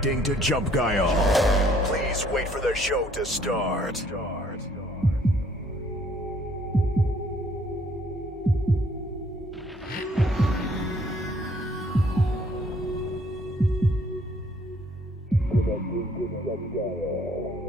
Connecting to Jump Guile. Please wait for the show to start.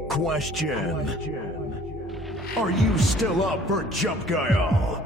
Question. Are you still up for Jump Guile?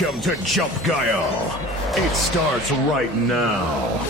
Welcome to Jump Guile. It starts right now.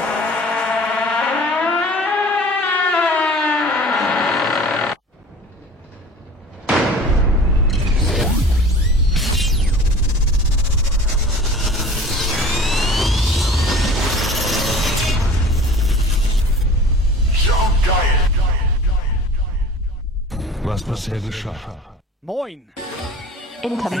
Incoming.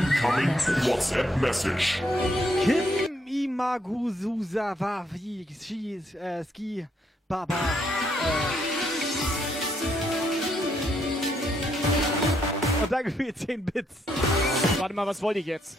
WhatsApp message. Kim Imagususa Wavi Ski äh, Ski Baba. Äh. Und danke für die 10 Bits. Warte mal, was wollte ich jetzt?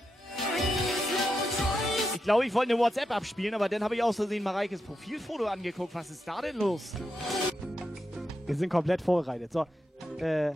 Ich glaube, ich wollte eine WhatsApp abspielen, aber dann habe ich aus Versehen Mareikes Profilfoto angeguckt. Was ist da denn los? Wir sind komplett vorbereitet. So, äh,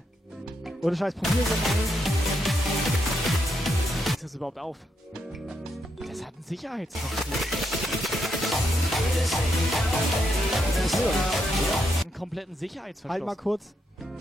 ohne Scheiß, probieren wir mal. Das überhaupt auf? Das hat einen Sicherheitsverschluss. Einen kompletten Sicherheitsverschluss. Halt mal kurz.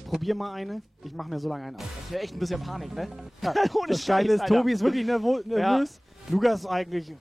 Probier mal eine. Ich mach mir so lange einen auf. Das wäre echt ein bisschen Panik, ne? Ja, Ohne das Geile ist, Scheiß, Alter. Tobi ist wirklich nervös. Lukas ist eigentlich,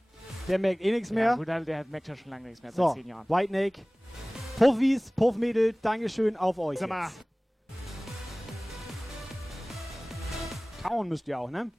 der merkt eh nichts Ja, mehr. gut, der merkt ja schon lange nichts mehr, seit so, zehn Jahren. White Snake. Puffis, Puffmädel, Dankeschön auf euch. Sag mal. Kauen müsst ihr auch, ne?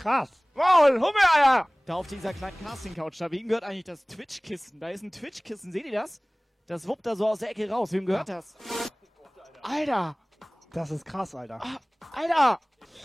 Krass. Maul, Hummel, Alter! Da auf dieser kleinen Casting-Couch, da, wem gehört eigentlich das Twitch-Kissen? Da ist ein Twitch-Kissen, seht ihr das? Das wuppt da so aus der Ecke raus. Wem gehört das? Alter! Das ist krass, Alter. Alter!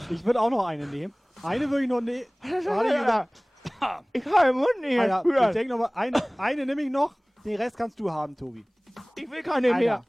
Ich würde auch noch eine nehmen. Eine würde ich noch nehmen. Ich kann den Mund nicht mehr Alter, ich spüren. denke nochmal, eine, eine nehme ich noch. Den Rest kannst du haben, Tobi. Ich will keine mehr.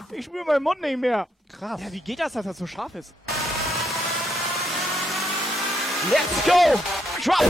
Alter, Ich spüre meinen Mund nicht mehr. krass. Ja, wie geht das, dass das so scharf ist? Let's go! Drop!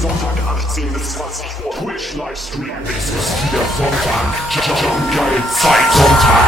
Sonntag 18 bis 20 Uhr Twitch Livestream. Es ist wieder Sonntag. Jump Geil Zeit. Sonntag.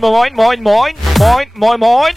Moin, moin, moin, moin, moin, moin, moin.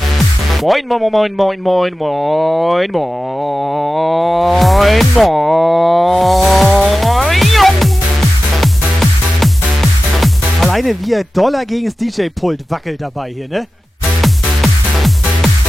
Moin, moin, moin, moin, moin, moin, moin, moin. Alleine wie er Dollar gegen das DJ-Pult wackelt dabei hier, ne?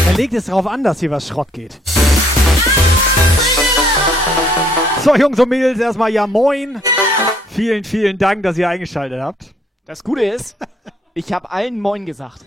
Er legt es drauf an, dass hier was Schrott geht. So, Jungs und Mädels, erstmal ja moin. Vielen, vielen Dank, dass ihr eingeschaltet habt. Das Gute ist, ich habe allen Moin gesagt.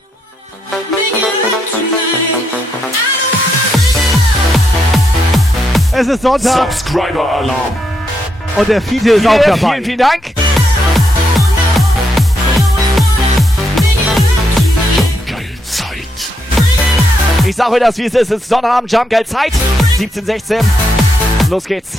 Es ist Sonntag Subscriber Alarm. und der Fiete ist auch dabei. vielen, vielen Dank. Zeit. Ich sage euch das, wie es ist. Es ist Sonnabend, Jump, geil Zeit. 17, 16. Los geht's.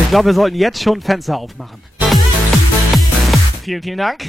Ich glaube, wir sollten jetzt schon Fenster aufmachen. Vielen, vielen Dank.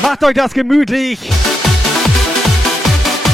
Macht euch das gemütlich.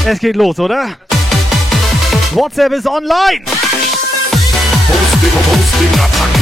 Es geht los, oder? WhatsApp ist online. Hosting, Hosting, Attacke.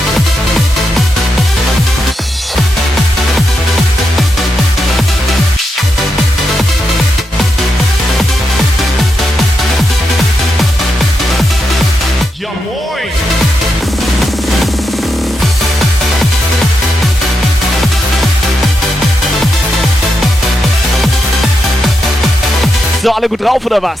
So, alle gut drauf oder was?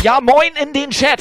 Ja, moin in den Chat.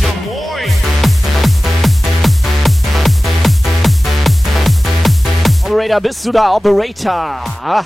Ja moin! Operator, bist du da? Operator.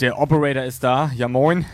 Der Operator ist da. Ja, moin.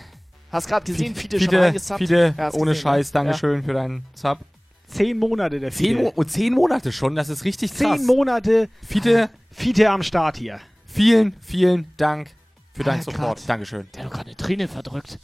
Hast gerade gesehen, Fiete, schon Fiete, reingesubbt? Fiete Ja, ohne gesehen, Scheiß, ne? Dankeschön für deinen Sub. Zehn Monate der Zehn, Fiete. Mo und zehn Monate schon, das ist richtig krass. Zehn Monate Fiete, Fiete am Start hier. vielen, vielen Dank für deinen Ah, Support. grad. Dankeschön. Der hat doch gerade eine Träne verdrückt.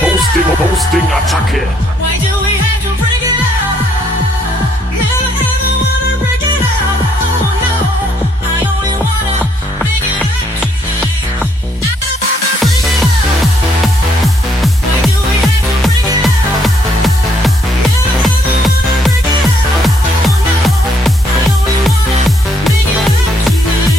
Hosting, Hosting, Attacke. Why do we have to break it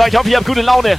So, ich hoffe, ihr habt gute Laune.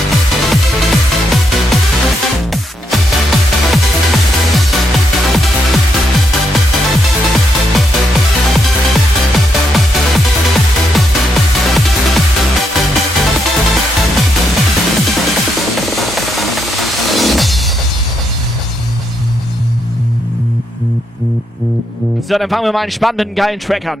So, dann fangen wir mal mit einem geilen Track an.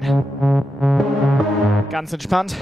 Ganz entspannt.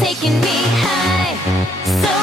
Taking me high, so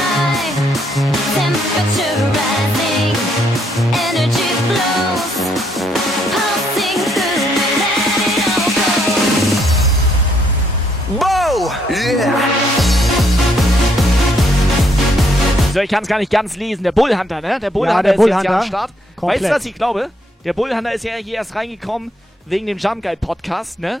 So, ich kann es gar nicht ganz lesen. Der Bullhunter, ne? Der Bullhunter der ist jetzt ja am Bullhunter. Start. Komplett. Weißt du, was ich glaube? Der Bullhunter ist ja hier erst reingekommen wegen dem Jump Guide Podcast, ne?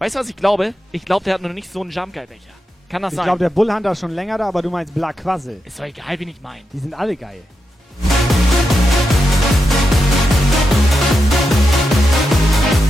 Weißt du, was ich glaube? Ich glaube, der hat noch nicht so einen Jump Guide Becher. Kann das Ich sein? glaube, der Bullhunter ist schon länger da, aber du meinst Black Quassel. ist doch egal, wen ich meine. Die sind alle geil.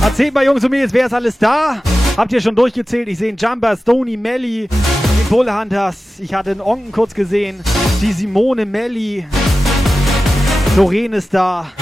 Erzählt mal, Jungs und Mädels, wer ist alles da? Habt ihr schon durchgezählt? Ich sehe einen Jumper, Stony, Melly, die Bullhunters. Ich hatte einen Onken kurz gesehen. Die Simone, Melly. Doreen ist da.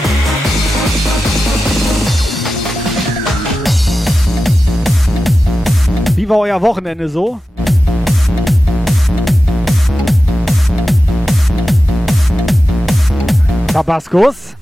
Wie war euer Wochenende so? Tabaskus.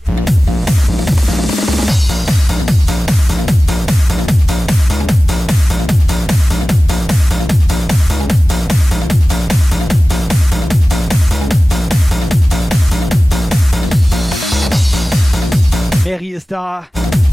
Ist da.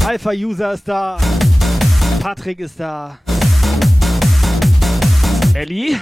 Alpha User ist da. Patrick ist da. Ellie?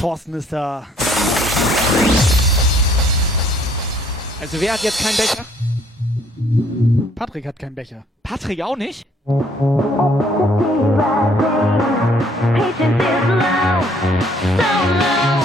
Thorsten ist da. Also, wer hat jetzt keinen Becher? Patrick hat keinen Becher. Patrick auch nicht? Patience is low, so low.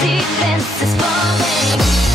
Defense is falling,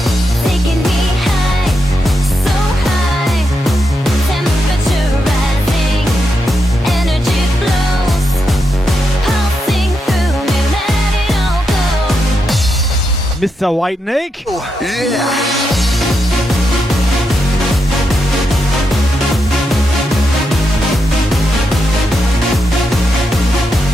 Mr. White Snake. Yeah!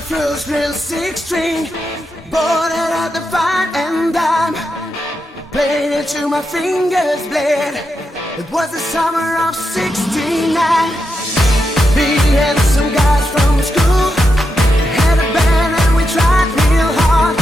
My first real six string, bought it at the fine and dime. played it till my fingers bled. It was the summer of 69. Me and some guys from school had a band and we tried real hard.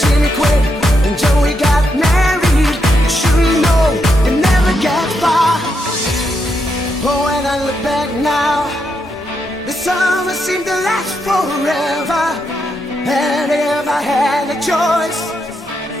Jimmy quit and Joey got married. You know it never got far. But when I look back now, summer seemed to last forever. And if I had a choice,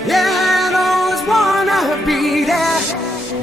yeah, I'd always wanna be there.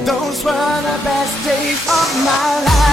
Those were the best days of my life.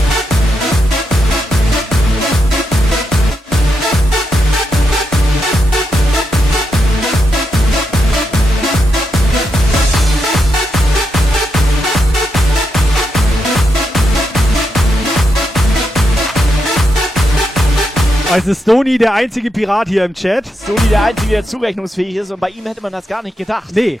Also Stony der einzige Pirat hier im Chat. Sony der Einzige, der zurechnungsfähig ist und bei ihm hätte man das gar nicht gedacht. Nee.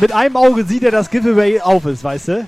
Mit einem Auge sieht er, dass Giveaway auf ist, weißt du?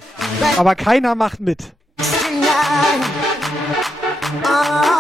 Aber keiner macht mit. 69.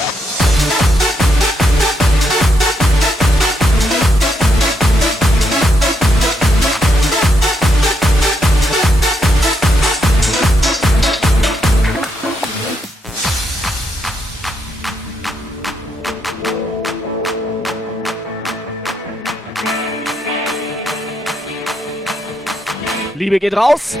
Liebe geht raus.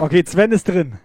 Okay, Sven ist drin.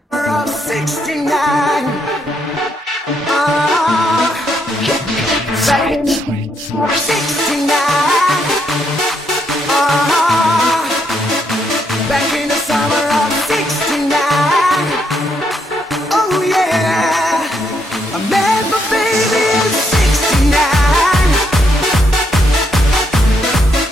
of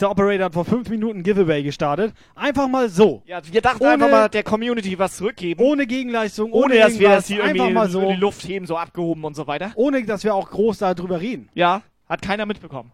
ist, der Operator hat vor fünf Minuten Giveaway gestartet. Einfach mal so. Ja, wir dachten Ohne- einfach mal der Community was zurückgeben. Ohne Gegenleistung, ohne, ohne dass wir das hier irgendwie Einfach mal in, so. in die Luft heben, so abgehoben und so weiter. Ohne, dass wir auch groß darüber reden. Ja, hat keiner mitbekommen.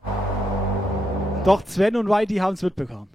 Doch Sven und Whitey haben es mitbekommen.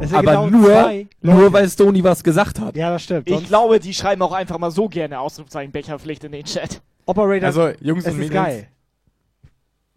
Sind Aber genau nur, nur weil Stony was gesagt hat. Ja, das stimmt. Ich glaube, die schreiben auch einfach mal so gerne Ausrufezeichen Becherpflicht in den Chat. Operator, Also, Jungs es und ist Mädels. geil.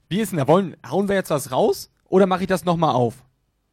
Wie ist denn da? Wollen, hauen wir jetzt was raus? Oder mache ich das nochmal auf?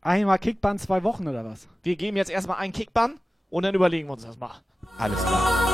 Einmal Kickband zwei Wochen oder was? Wir geben jetzt erstmal einen Kickbann und dann überlegen wir uns das mal. Alles klar.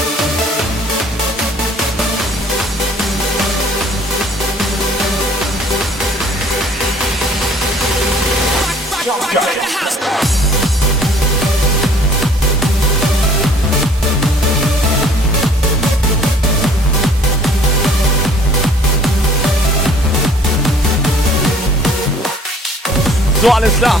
So, alles klar.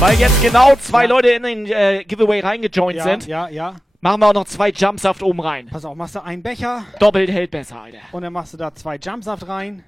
Weil jetzt genau zwei Leute in den äh, Giveaway reingejoint Ja, sind, ja, ja. machen wir auch noch zwei Jumpsaft oben rein. Pass auf, machst du einen Becher Doppelt hält besser, Alter. und dann machst du da zwei Jumpsaft rein.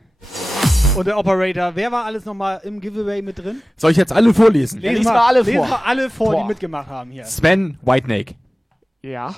Und der Operator, wer war alles nochmal im Giveaway mit drin? Soll ich jetzt alle vorlesen? lies mal alle lesen vor. mal alle vor, Boah. die mitgemacht haben hier. Sven Whitenake. Ja.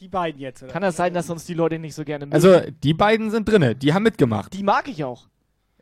Die beiden jetzt, oder? Kann das sein, dass uns die Leute nicht so gerne mögen? Also, die beiden sind drinne. Die haben mitgemacht. die mag ich auch.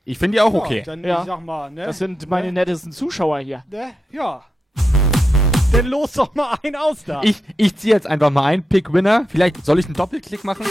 Ich finde die auch Ja, okay. Dann, Ja. ich sag mal, ne? Das sind meine nettesten Zuschauer hier. ne? Ja. Dann los doch mal einen aus da. Ich, ich ziehe jetzt einfach mal ein. Pick Winner. Vielleicht soll ich einen Doppelklick machen?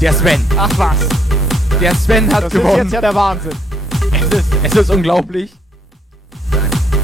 Der Sven. Ach was. Der Sven hat Das ist gewonnen. jetzt ja der Wahnsinn. es, ist, es ist unglaublich.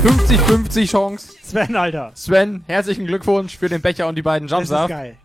50-50 Chance. Sven, Alter. Sven, herzlichen Glückwunsch für den Becher und die beiden Das ist geil.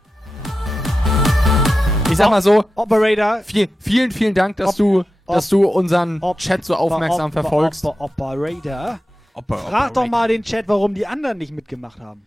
Ich sag mal so, Operator. viel, vielen, vielen Dank, dass Op- du, op- dass du unseren op- Chat so aufmerksam Op- verfolgst. Op- Operator. Opa- Frag doch mal den Chat, warum die anderen nicht mitgemacht haben.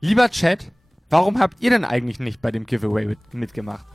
Lieber Chat, warum habt ihr denn eigentlich nicht bei dem Giveaway mit, mitgemacht?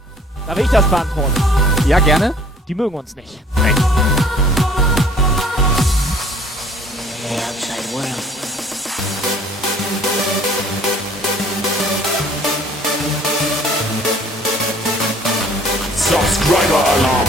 Darf ich das beantworten? Ja, gerne. Die mögen uns nicht. Subscriber Alarm.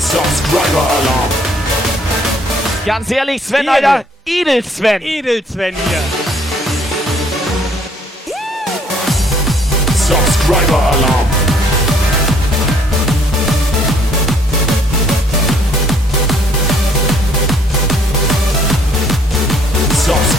Subscriber Alarm. Ganz ehrlich, Sven, Edel. Alter. Edel Sven. Edel Sven hier. Subscriber Alarm.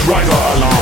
Subscriber Alarm.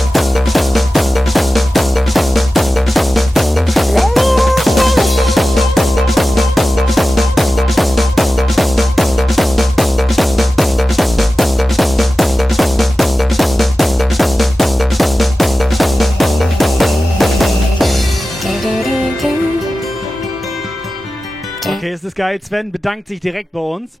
Geil. Sven bedankt sich direkt bei uns.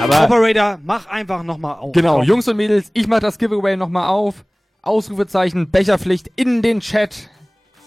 Aber Operator, mach einfach nochmal auf. genau, Komm. Jungs und Mädels, ich mach das Giveaway nochmal auf. Ausrufezeichen, Becherpflicht in den Chat.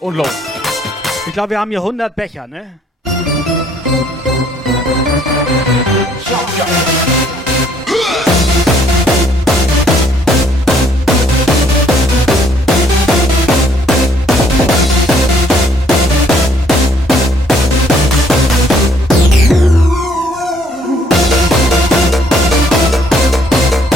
Und los. Ich glaube, wir haben hier 100 Becher, ne? Ja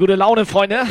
gute Laune, Freunde?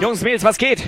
Jungs, Mädels, was geht?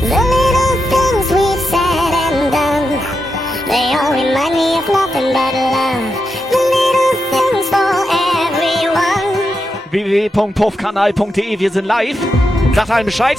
The little things we've said and done, they all remind me of nothing but love. The little things for everyone, www.puffkanal.de, wir sind live. Sagt allen Bescheid.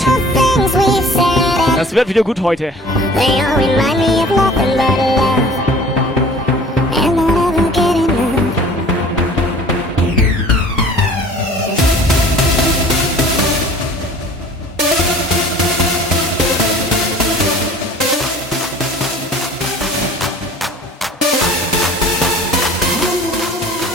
Das wird wieder gut heute. they all remind me of nothing but love.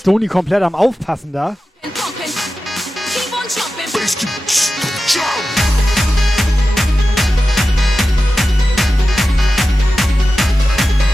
Stony komplett am Aufpassen da.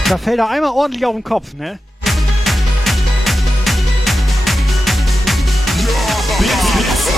Da fällt er einmal ordentlich auf den Kopf, ne?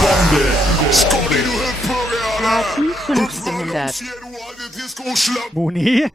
Bombe. Scotty, du Hüpfvogel, Alter. Party 1500. Hier, du alte Disco-Schlapp. Moni.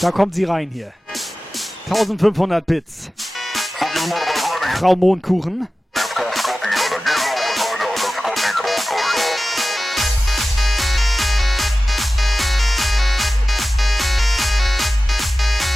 Da kommt sie rein hier. 1500 Bits. Frau Mondkuchen.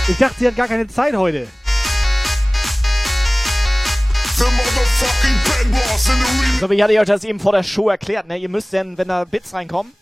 Ich dachte, sie hat gar keine Zeit heute. So, wie hatte ich euch das eben vor der Show erklärt, ne? Ihr müsst denn, wenn da Bits reinkommen,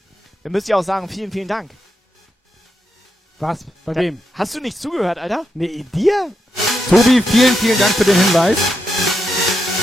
dann müsst ihr auch sagen, vielen, vielen Dank. Was? Bei Da- wem? Hast du nicht zugehört, Alter? Nee, dir? Tobi, vielen, vielen Dank für den Hinweis.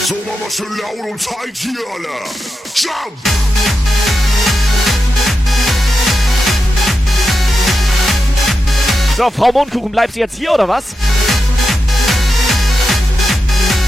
So, machen wir schön laut und tight hier, Alter. Jump. So, Frau Mondkuchen, bleibst du jetzt hier oder was?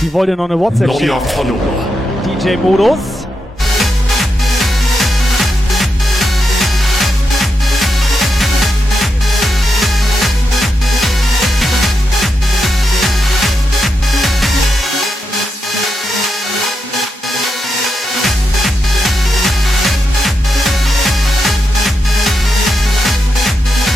Die wollte noch eine WhatsApp. Neuer Follower. DJ-Modus.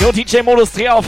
Jo, DJ-Modus, dreh auf.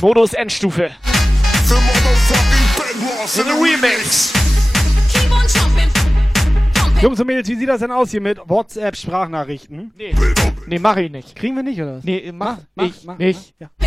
Modus Endstufe. In the remix. Keep on jumping. Pumping. Jungs und Mädels, wie sieht das denn aus hier mit WhatsApp-Sprachnachrichten? Nee, nee mach ich nicht. Kriegen wir nicht, oder was? Nee, mach, mach, ich mach, nicht. mach. Ja.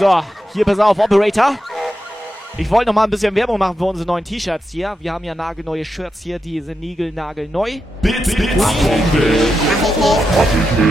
So, hier pass auf, Operator. Ich wollte noch mal ein bisschen Werbung machen für unsere neuen T-Shirts hier. Wir haben ja nagelneue Shirts hier, die sind niegelnagelneu. Bits, Bits.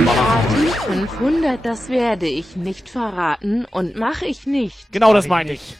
Party 500, das werde ich nicht verraten und mache ich nicht. Genau das meine ich.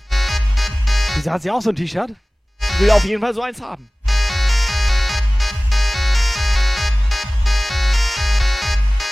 Wieso hat sie auch so ein T-Shirt? Ich will auf jeden Fall so eins haben.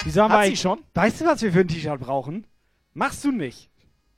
Wieso haben Hat wir sie schon? Weißt du, was wir für ein T-Shirt brauchen? Machst du nicht.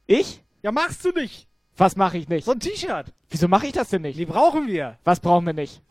Ich? Ja, machst du nicht. Was mache ich nicht? So ein T-Shirt. Wieso mache ich das denn nicht? Die brauchen wir. Was brauchen wir nicht?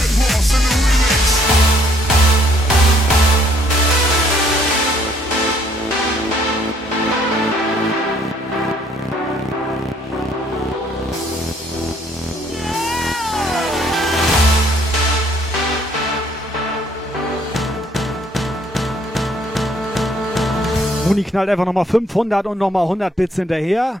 Knallt einfach nochmal 500 und nochmal 100 Bits hinterher.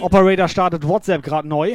Operator startet WhatsApp gerade neu.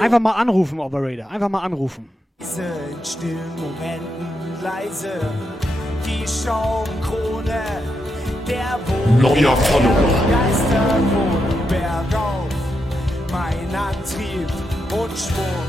Einfach mal anrufen, Operator. Einfach mal anrufen. in stillen Momenten leise. Die Schaumkrone, der Wogen, Neuer Follower. Geisterwohn bergauf. Mein Antrieb und Schwung.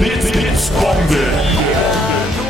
Bits, Bits, Bombe.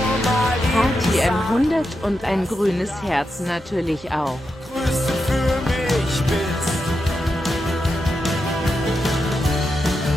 Party 100 und ein grünes Herz natürlich auch. Größte für mich bist.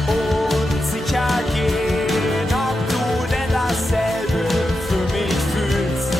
Und sicher gehen, ob du denn dasselbe für mich fühlst.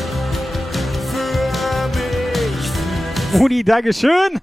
Für mich fühlst. Muni, Dankeschön.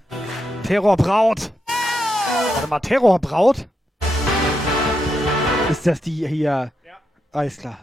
Terrorbraut. Warte mal, Terrorbraut? Ist das die hier? Ja. Alles klar.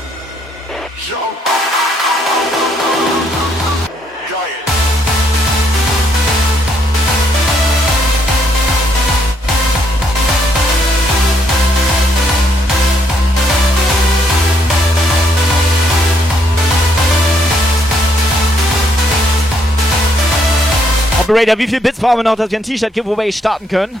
Operator, wie viel Bits brauchen wir noch, dass wir ein T-Shirt-Giveaway starten können?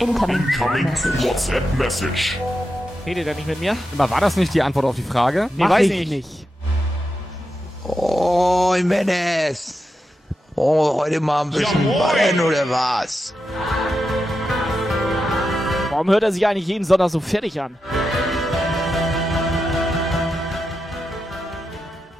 Incoming WhatsApp Message. Redet er nicht mit mir? Aber war das nicht die Antwort auf die Frage? Nee, weiß ich nicht. Oh, Menes. Oh, heute mal ein bisschen ballern oder was? Warum hört er sich eigentlich jeden Sonntag so fertig an?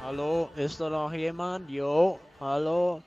Hallo, ist da noch jemand? Jo, hallo.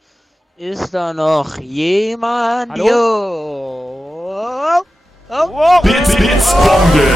Ist da noch jemand? Hallo? Jo. Oh. Bits, Bits, Bombe.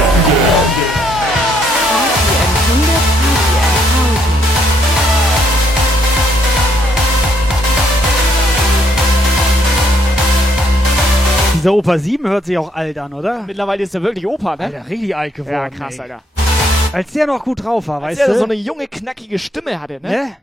Dieser Opa 7 hört sich auch alt an, oder? Mittlerweile ist er wirklich Opa, ne? Alter, richtig alt geworden. Ja, krass, ey. Alter. Als der noch gut drauf war, Als weißt er du? so eine junge, knackige Stimme hatte, ne? ne?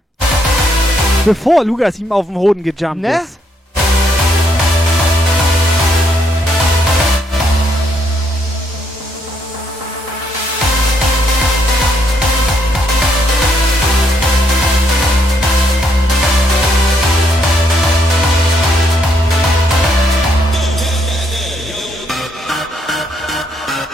Bevor Lukas ihm auf den Hoden gejumpt Ne? ist.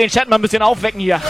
Will den Chat mal ein bisschen aufwecken hier.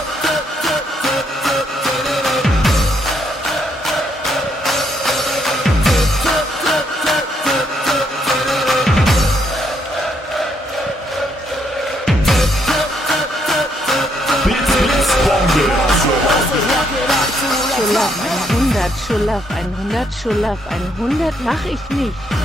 Schulaf 100, Schulaf 100, Schulaf 100 mach ich nicht.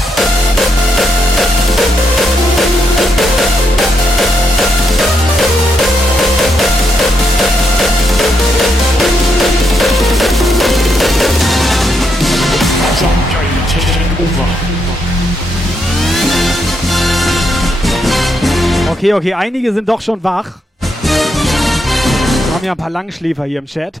Okay, okay, einige sind doch schon wach. Wir haben ja ein paar Langschläfer hier im Chat.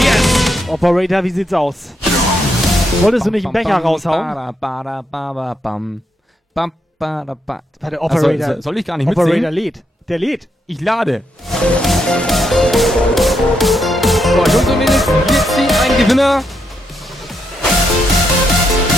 Yes! Operator, wie sieht's aus? Wolltest du nicht einen Becher raushauen? Warte, Operator. Also, soll ich gar nicht Operator mitsingen? lädt. Der lädt. Ich lade. So, Jungs und Mädels, wir ziehen einen Gewinner.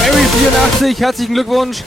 Mary84, herzlichen Glückwunsch.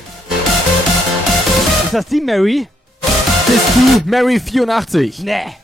Ist das die Mary? Bist du Mary84? Nee.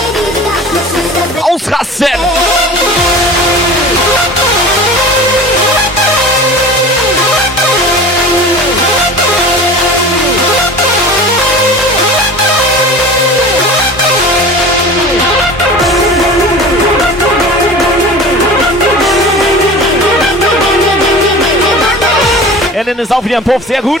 Ellen ist auch wieder im Puff, sehr gut.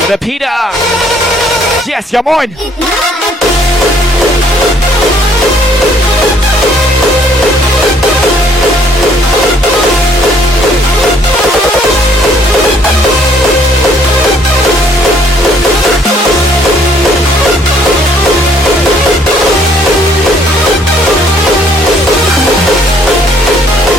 Und der Peter. Yes, ja moin.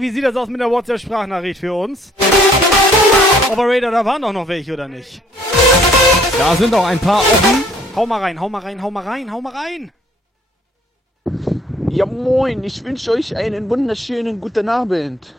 Wie sieht das aus mit der WhatsApp-Sprachnachricht für uns? Operator, da waren doch noch welche, oder nicht? Da sind auch ein paar offen. Hau mal rein, hau mal rein, hau mal rein, hau mal rein. Ja moin, ich wünsche euch einen wunderschönen guten Abend.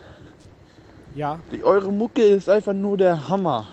Ja. Die, eure Mucke ist einfach nur der Hammer.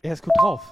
Er ist gut drauf.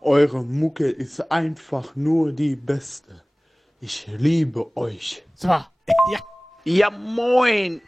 Eure Mucke ist einfach nur die beste. Ich liebe euch. So. Ja. Ja moin.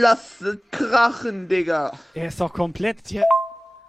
Lasst es krachen, Digga. Er ist doch komplett hier.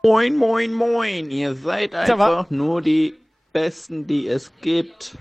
Moin, moin, moin. Ihr seid Sag mal. einfach nur die Besten, die es gibt.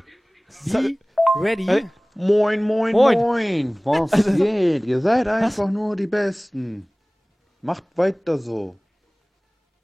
Wie? Ready? Hey. Moin, moin, Moin. moin. Was geht? Ihr seid einfach nur die Besten. Macht weiter so.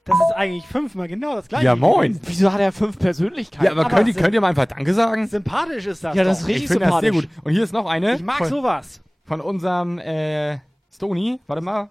Das ist eigentlich fünfmal genau das gleiche. Ja, moin. Wieso hat er fünf Persönlichkeiten? Ja, aber könnt ihr, könnt ihr mal einfach Danke sagen? Sympathisch ist das Ja, das doch. ist richtig ich finde das sehr sympathisch. gut. Und hier ist noch eine. Ich mag von, sowas. Von unserem äh, Stony. Warte mal.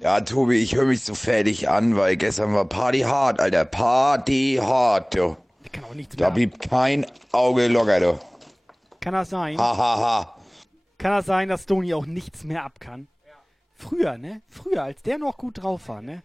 Ja, Tobi, ich höre mich so fertig an, weil gestern war Party hart, Alter. Party hart, du. Ich kann auch nichts Da mehr. blieb kein Auge locker, du. Kann das sein? Ha, ha, ha. Kann das sein, dass Stony auch nichts mehr ab kann? Früher, ne? Früher, als der noch gut drauf war, ne?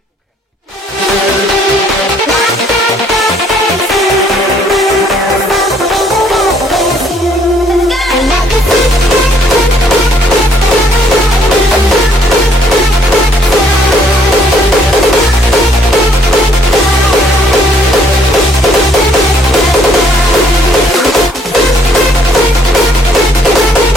Like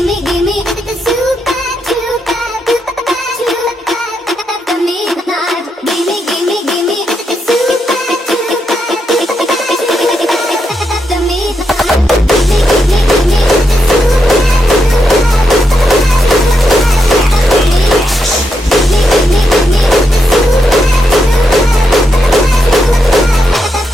gimme, gimme the soup.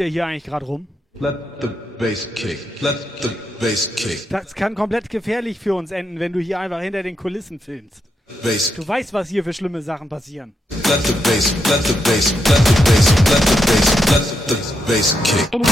Spielt er hier eigentlich gerade rum? Let the bass kick. Let the bass kick. Das kann komplett gefährlich für uns enden, wenn du hier einfach hinter den Kulissen filmst. Bass. Du weißt, was hier für schlimme Sachen passieren. Let the bass. Let the bass. Let the bass. Let the bass. Let the bass kick. Let the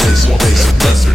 bass. Bass. Let the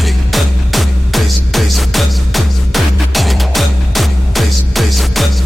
kick. Let the bass. Bass. Let the kick. Let the bass. Bass.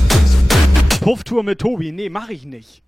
Let the Pufftour mit Tobi. Nee, mach ich nicht.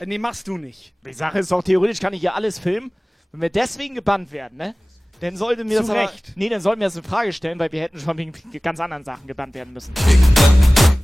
Äh, Nee, machst du nicht. Die Sache ist doch, theoretisch kann ich hier alles filmen. Wenn wir deswegen gebannt werden, ne? Dann sollte mir Zu das aber, Recht. Nee, dann sollten wir das in Frage stellen, weil wir hätten schon wegen ganz anderen Sachen gebannt werden müssen.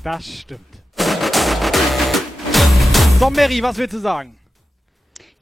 Das stimmt. So, Mary, was willst du sagen?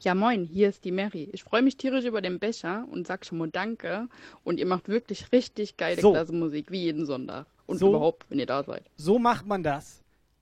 Ja, moin, hier ist die Mary. Ich freue mich tierisch über den Becher und sag schon mal Danke. Und ihr macht wirklich richtig geile So. klasse Musik, wie jeden Sonntag. Und So. überhaupt, wenn ihr da seid. So macht man das.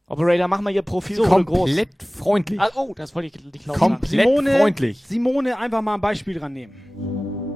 Operator, mach mal ihr Profil So, voll groß. Komplett freundlich. Ah, oh, das wollte ich nicht laut Komplett sagen. Simone, freundlich. Simone, einfach mal ein Beispiel dran nehmen.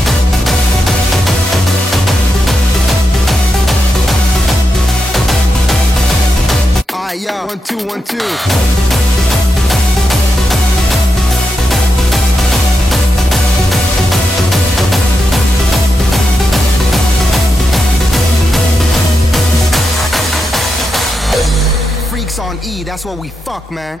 Fuck, man.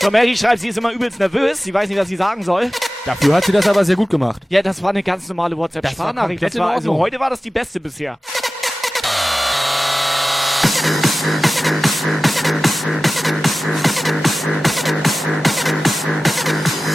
So, Mary schreibt, sie ist immer übelst nervös. Sie weiß nicht, was sie sagen soll. Dafür hat sie das aber sehr gut gemacht. Ja, das war eine ganz normale Das war WhatsApp-Sprachnachricht. komplett Das war Also heute war das die beste bisher.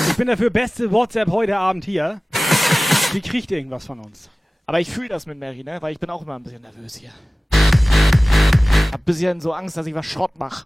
Ich bin dafür beste WhatsApp heute Abend hier. Die kriegt irgendwas von uns. Aber ich fühle das mit Mary, ne? Weil ich bin auch immer ein bisschen nervös hier. Hab ein bisschen so Angst, dass ich was Schrott mach.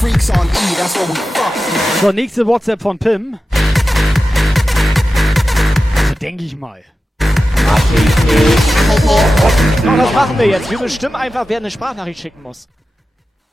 Freaks on E, that's what we fuck, man. So, nächste WhatsApp von Pim. Also denke ich mal. Doch, das machen wir jetzt. Wir bestimmen einfach, wer eine Sprachnachricht schicken muss.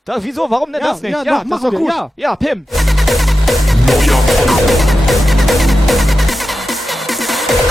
Da, wieso? Warum denn Ja, das nicht? ja, Ja, doch, das ist doch gut. ja. ja, Pim.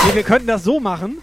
Nee, wir könnten das so machen.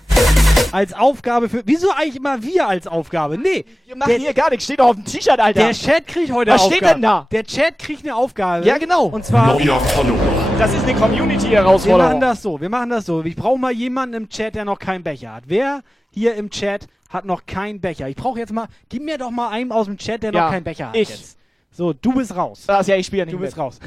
Als Aufgabe für. Wieso eigentlich immer wir als Aufgabe? Nee. Wir machen hier gar nichts. Steht doch auf dem T-Shirt, Alter. Der Chat kriegt heute Was Aufgabe. steht denn da? Der Chat kriegt eine Aufgabe. Ja, genau. Und zwar. Neuer Follower. Das ist eine Wir Community-Herausforderung. machen das so. Wir machen das so. Ich brauche mal jemanden im Chat, der noch keinen Becher hat. Wer hier im Chat hat noch keinen Becher? Ich brauche jetzt mal. Gib mir doch mal einen aus dem Chat, der Ja, noch keinen Becher hat. ich. Jetzt. So, du bist raus. Das, ja, ich spiele nicht Du bist mit. raus.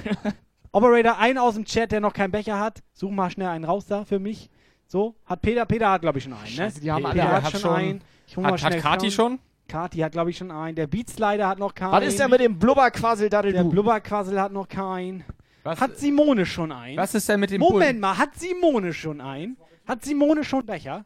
Operator, einen aus dem Chat, der noch keinen Becher hat. Such mal schnell einen raus da für mich. So, hat Peter, Peter hat glaube ich schon einen, ne? Scheiße, die haben Peter alle- hat, hat schon schon- einen. Ich hol Hat- mal schnell hat Kati schon? Kati hat glaube ich schon einen. Der Beatslider hat noch keinen. Was ist denn mit dem Blubberquassel Der Daddel Blubberquassel hat noch keinen. Was, Hat Simone schon einen? was ist denn mit dem Moment mal, hat Simone schon einen? Hat Simone schon Becher?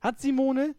Hat Simone?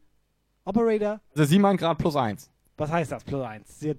Operator? Also Simon Grad plus eins. Was heißt das? Plus eins. Sie hat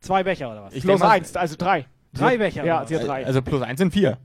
zwei Becher oder was? Ich Plus denk mal- eins, also drei. Drei Becher. Ja, sie hat drei. Also plus eins sind vier.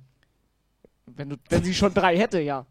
Wenn, du, wenn sie schon drei hätte, ja.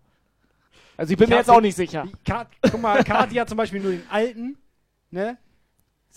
Also ich bin Ich mir jetzt auch nicht sicher. Kat, guck mal, Kati hat zum Beispiel nur den alten. Ne?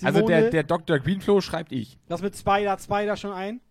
Also der, Simone, der Dr. Greenflow schreibt ich. Das mit Spider, hat Spider schon ein?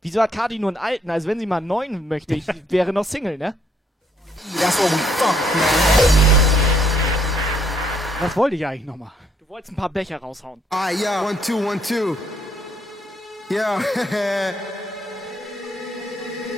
Wieso hat Kati nur einen alten? Also wenn sie mal einen neuen möchte, ich wäre noch Single, ne? That's what we fuck. Was wollte ich eigentlich nochmal? Du wolltest ein paar Becher raushauen. Ah, yeah, one, two, one, two. Yeah.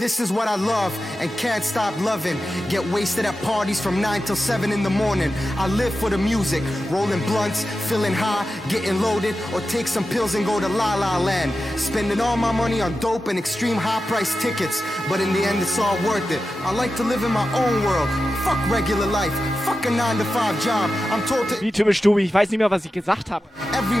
This is what I love and can't stop loving. Get wasted at parties from 9 till 7 in the morning. I live for the music, rolling blunts, feeling high, getting loaded, or take some pills and go to La La Land. Spending all my money on dope and extreme high price tickets, but in the end it's all worth it. I like to live in my own world. Fuck regular life, fuck a 9 to 5 job. I'm told to Wie typisch Stubi, ich weiß nicht mehr, was ich gesagt habe. Every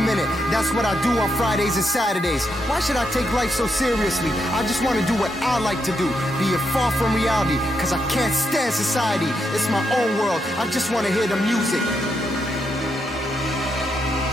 minute, that's what I do on Fridays and Saturdays. Why should I take life so seriously? I just want to do what I like to do, be it far from reality, cause I can't stand society. It's my own world, I just want to hear the music.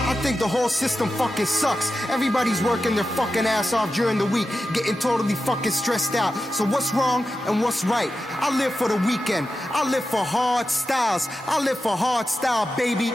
I think the whole system fucking sucks. Everybody's working their fucking ass off during the week, getting totally fucking stressed out. So what's wrong and what's right? I live for the weekend. I live for hard styles. I live for hard style, baby.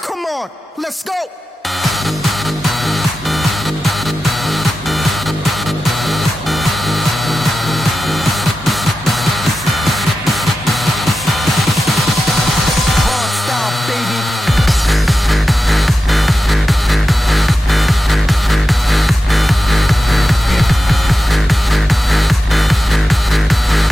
Come on, let's go.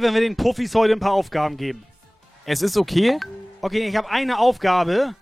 Okay, wenn wir den Puffis heute ein paar Aufgaben geben? Es ist okay. Okay, ich habe eine Aufgabe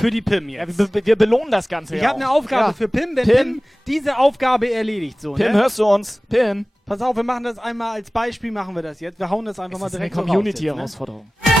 für die Pim jetzt. Wir, wir belohnen das Ganze Ich ja habe eine. Aufgabe Ja. für Pim, wenn Pim. Pim, diese Aufgabe erledigt. So, Pim, ne? hörst du uns? Pim. Pass auf, wir machen das einmal als Beispiel, machen wir das jetzt. Wir hauen das einfach Es mal ist eine direkt Community-Herausforderung. Ne?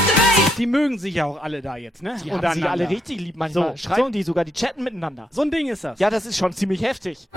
Die mögen sich ja auch alle da jetzt, ne? Die haben sich alle richtig lieb manchmal. So, Schreiben so, die sogar, die chatten miteinander. so ein Ding ist das. Ja, das ist schon ziemlich heftig.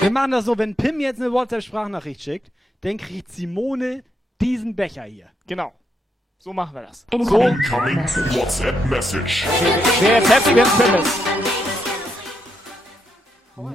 Wir machen das so, wenn Pim jetzt eine WhatsApp-Sprachnachricht schickt, dann kriegt Simone diesen Becher hier. Genau. So machen wir das. Incoming WhatsApp Message. Wer jetzt happy, wenn es Pim ist.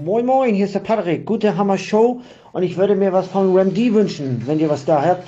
Moin Moin, hier ist der Patrick. Gute Hammer Show und ich würde mir was von Ram D wünschen, wenn ihr was da habt.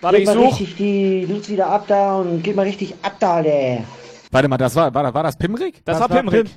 Warte, Gebt ich mal such. richtig die Lutz wieder ab da und geht mal richtig ab da, der. Warte mal, das war, war, war das Pimrik? Das, war Pimrik.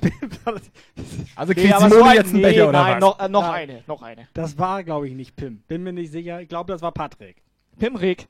Also Nee, kriegt aber Simone so ein- jetzt einen nee, Becher oder nein, was? noch, äh, noch Ja. eine, noch eine. Das war, glaube ich, nicht Pim. Bin mir nicht sicher. Ich glaube, das war Patrick. Pimrik.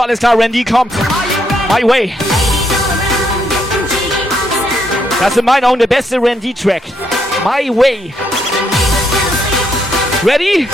Alles klar, Randy kommt. My Way. Das ist in meinen Augen der beste Randy-Track. My Way. Ready?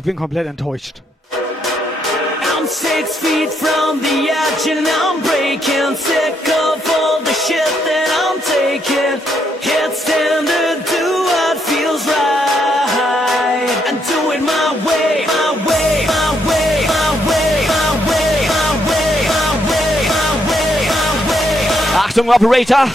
Ich bin komplett enttäuscht. I'm six feet from the edge and I'm breaking. Sick of all the shit that I'm taking. It's time to do what feels right. And do it my way, my way, my way, my way, my way, my way, my way, my way, my way. Achtung, Operator.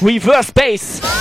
Reverse Bass. Ah!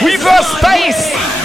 Reverse Bass.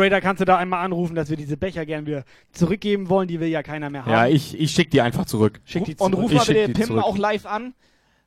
Operator, kannst du da einmal anrufen, dass wir diese Becher gern wieder zurückgeben wollen, die will ja keiner mehr haben. Ja, ich, ich schick die einfach zurück. Schick die Und zurück. ruf Ich mal bitte zurück. auch live an,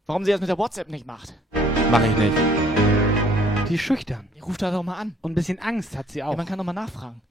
warum sie das mit der WhatsApp nicht macht. Mach ich nicht. Die ist schüchtern. Die ruft da doch mal an. Und ein bisschen Angst hat sie auch. Ja, man kann doch mal nachfragen.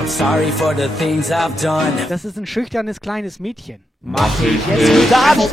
I'm sorry for the things I've done. Das ist ein schüchternes kleines Mädchen. Mach ich Jetzt nicht. darf Mach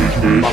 ich nicht.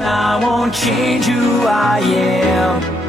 I won't change who I am.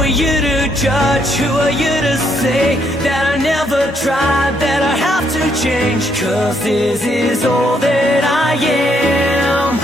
Are you to judge? Who are you to say that I never tried, that I have to change? Cause this is all that I am.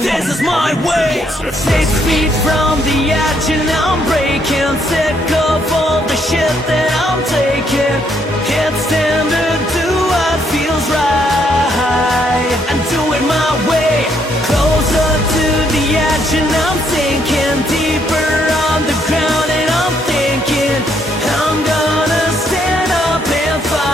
This is my way. Six feet from the edge and I'm breaking. Sick of all the shit that I'm taking. It's stand to do what feels right. And do it my way. Closer to the edge and I'm sinking deeper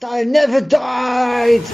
Hardstyle never died!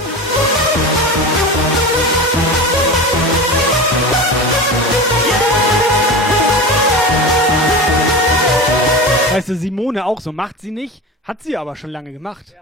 Weißt du, Simone auch so. Macht sie nicht, hat sie aber schon lange gemacht.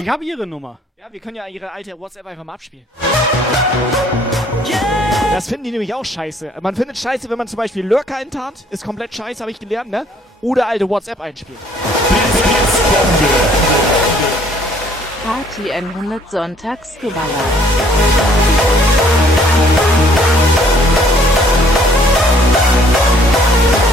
Ich habe ihre Nummer. Ja, wir können ja ihre alte WhatsApp einfach mal abspielen. Das finden die nämlich auch scheiße. Man findet scheiße, wenn man zum Beispiel Lurker enttarnt. Ist komplett scheiße, habe ich gelernt, ne? Oder alte WhatsApp einspielt. Party 100 Sonntagsgeballert.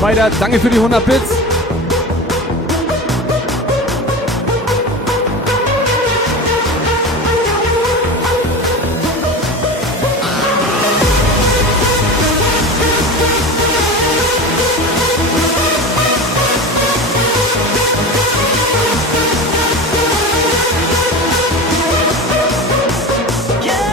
Zweiter, danke für die 100 Bits.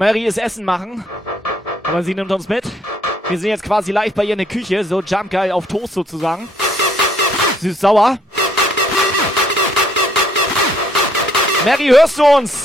Mary ist Essen machen. Aber sie nimmt uns mit. Wir sind jetzt quasi live bei ihr in der Küche. So Jump Guy auf Toast sozusagen. Süß-sauer. Mary, hörst du uns?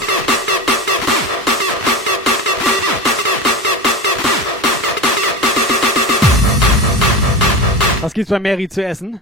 Was gibt's bei Mary zu essen?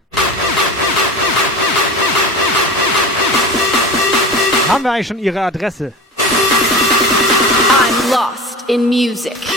Haben wir eigentlich schon ihre Adresse? I'm lost in music.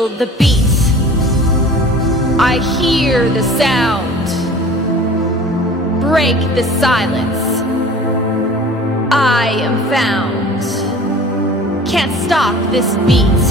Feel the beat. I hear the sound. Break the silence. I am found. Can't stop this beat.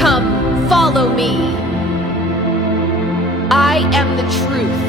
Come, follow me. I am the truth.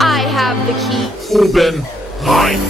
I have the key. Oben rein.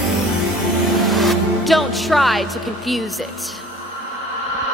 Don't try to confuse it.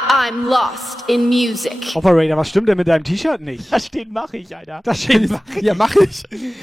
I'm lost in music. Operator, was stimmt denn mit deinem T-Shirt nicht? Da steht mach ich, Alter. Da steht mach ich. Ja, mach ich.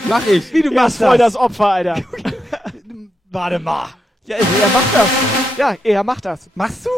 Mach ich. Wie du Er machst voll das. das Opfer, Alter. Warte mal. Ja, er macht das. Ja, er macht das. Machst du?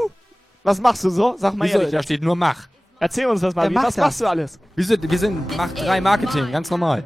Was machst du so? Sag mal Wieso? ehrlich. Da steht nur Mach. Erzähl uns das mal. Wie, was das. machst du alles? Wir sind, wir sind Mach 3 Marketing, ganz normal.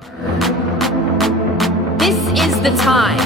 This is the time.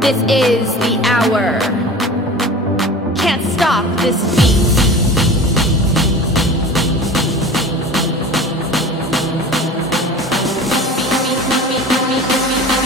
This is the hour. Stop this beat.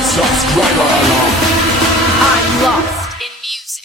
Subscriber Alarm. I'm lost in music.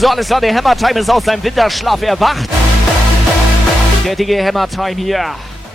So, alles klar, der Hammer Time ist aus seinem Winterschlaf erwacht. Der dicke Hammer Time hier.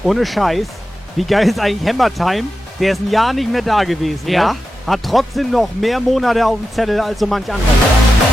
Ohne Scheiß. Wie geil ist eigentlich Hammer Time? Der ist ein Jahr nicht mehr da gewesen. Ja. Ne? Hat trotzdem noch mehr Monate auf dem Zettel als so manch anderer.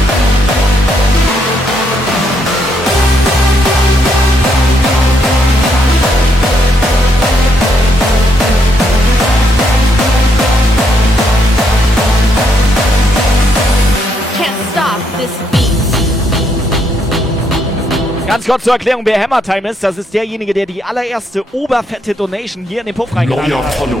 Ganz kurz zur Erklärung, wer Hammer Time ist. Das ist derjenige, der die allererste oberfette Donation hier in den Puff reingeladen Neuer hat. Follower.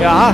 Ja,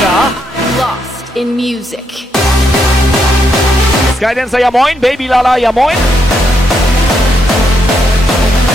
ja. Lost in music. Skydancer, ja moin. Baby Lala, ja moin.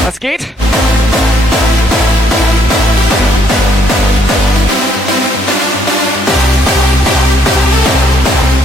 Was geht?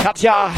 Katja.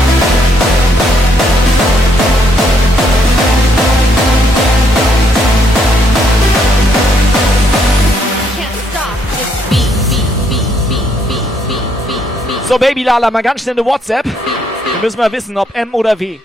So, Baby Lala, mal ganz schnell eine WhatsApp. Wir müssen mal wissen, ob M oder W.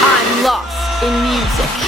I'm lost in music.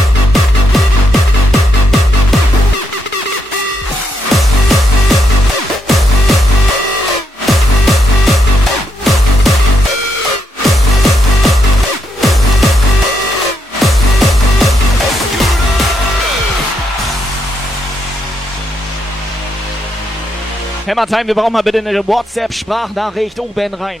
Hammer Time, wir brauchen mal bitte eine WhatsApp-Sprachnachricht oben rein.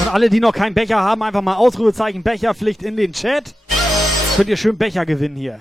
Und alle, die noch keinen Becher haben, einfach mal Ausrufezeichen Becherpflicht in den Chat. Könnt ihr schön Becher gewinnen hier.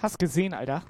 Hast gesehen, Alter.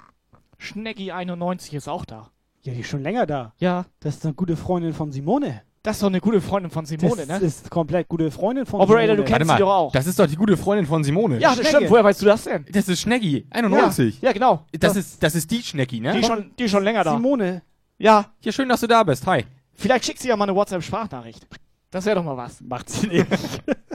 Schneggi91 ist auch da. Ja, die ist schon länger da. Ja. Das ist eine gute Freundin von Simone. Das ist doch eine gute Freundin von Simone, das ne? ist komplett gute Freundin von Operator, Simone. du kennst sie doch auch. Das ist doch die gute Freundin von Simone. Ja, das stimmt. Woher weißt du das denn? Das ist Schneggi, 91. Ja, genau. Das, ist, das ist die Schneggi, ne? Die ist schon, die ist schon länger da. Simone. Ja. Ja, schön, dass du da bist. Hi. Vielleicht schickt sie ja mal eine WhatsApp-Sprachnachricht. Das wäre doch mal was. Macht sie nicht.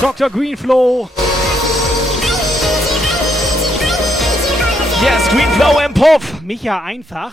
Dr. Greenflow. Yes, Greenflow im Puff. Micha einfach.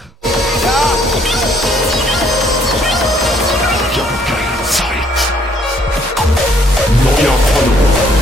Neuer Follower.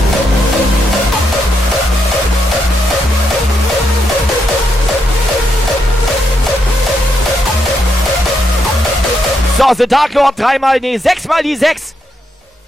So, The Dark Lord dreimal, nee, sechsmal die sechs.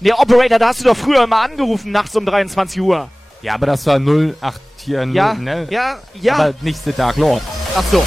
Nee, Operator, da hast du doch früher immer angerufen, nachts um 23 Uhr. Ja, aber das war 08 hier, Ja, ne? ja, ja. Aber nicht The Dark Lord. Ach so.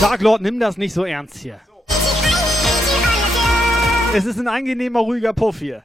Dark Lord, nimm das nicht so ernst hier. Es ist ein angenehmer, ruhiger Puff hier.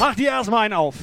Mach dir erstmal einen auf.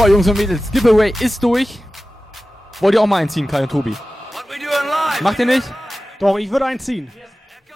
So, Jungs und Mädels, Giveaway ist durch. Wollt ihr auch mal einziehen, Kai und Tobi? Macht ihr nicht? Doch, ich würde einen ziehen.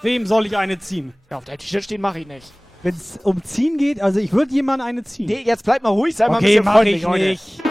Wem soll ich eine ziehen? Ja, auf der T-Shirt stehen mache ich nicht. Wenn es um ziehen geht, also ich würde jemand eine ziehen. Nee, jetzt bleib mal ruhig, sei mal ein okay, bisschen mach freundlich ich heute. nicht.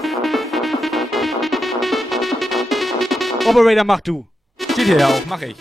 Operator, mach du. Steht hier ja auch, mach ich.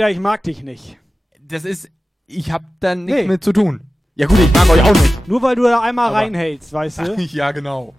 Operator, ich mag dich nicht. Das ist, ich hab da nichts Nee. mit zu tun. Ja gut, ich mag euch auch nicht. Nur weil du da einmal Aber- reinhältst, weißt du? ja, genau.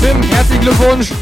Tim, herzlichen Glückwunsch.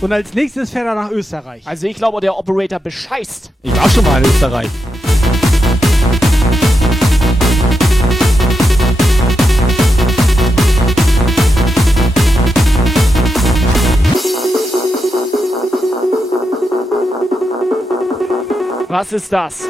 Und als nächstes fährt er nach Österreich. Also ich glaube, der Operator bescheißt. Ich war schon mal in Österreich. Was ist das?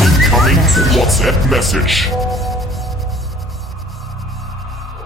Incoming WhatsApp Message.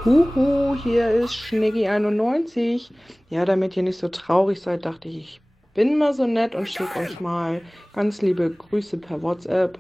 Huhu, hier ist Schneggi91. Ja, damit ihr nicht so traurig seid, dachte ich, ich bin mal so nett und schicke euch mal ganz liebe Grüße per WhatsApp.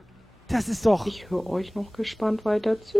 Das ist doch. Ich höre euch noch gespannt weiter zu.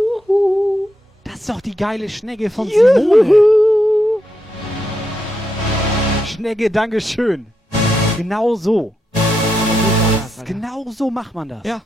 Das ist doch die geile Schnecke von Simone. Schnecke, Dankeschön. Genau so. Genau so macht man das. Ja.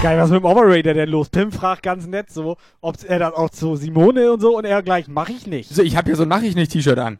Geil, was mit dem Operator denn los? Pim fragt ganz nett so, ob er das auch zu Simone und so und er gleich, mach ich nicht. So, ich habe hier so ein Mach ich nicht T-Shirt an.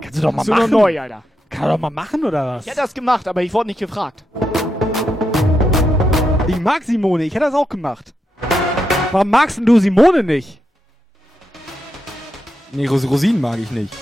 Kannst du doch mal Bist du noch machen. neu, Alter. Kann er doch mal machen oder was? Ich hätte das gemacht, aber ich wurde nicht gefragt. Ich mag Simone, ich hätte das auch gemacht. Warum magst denn du Simone nicht? Nee, Ros Rosinen mag ich nicht.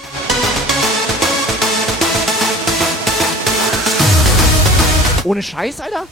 Ohne Scheiß, Alter?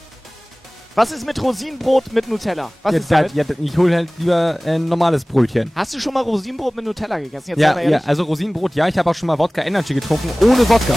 Was ist mit Rosinenbrot mit Nutella? Was ja, ist da, damit? ja, ich hole halt lieber ein normales Brötchen. Hast du schon mal Rosinenbrot mit Nutella gegessen? Jetzt Ja, ja, also Rosinenbrot, ja, ich habe auch schon mal Wodka Energy getrunken, ohne Wodka.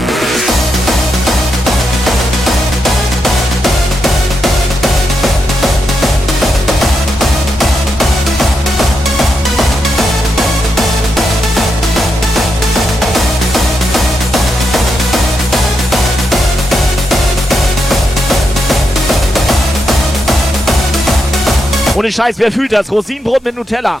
Ohne Scheiß, wer fühlt das? Rosinenbrot mit Nutella.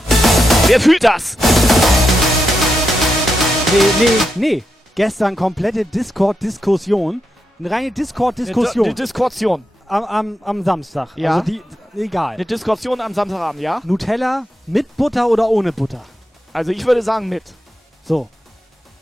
Wer fühlt das? Nee, nee, nee. Gestern komplette Discord-Diskussion. Eine reine Discord-Diskussion. Eine Diskussion. Am, am, am Samstag. Ja. Also die, egal. Eine Diskussion am Samstagabend, ja? Nutella mit Butter oder ohne Butter? Also ich würde sagen mit. So.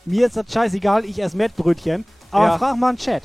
Mir ist das scheißegal, ich esse Mettbrötchen. Aber Ja. frag mal einen Chat.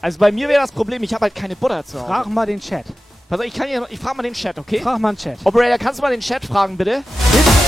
Also bei mir wäre das Problem, ich habe halt keine Butter zu Hause. Frag mal den Chat. Pass auf, ich, kann hier, ich frage mal den Chat, okay? Frag mal einen Chat. Operator, kannst du mal den Chat fragen, bitte?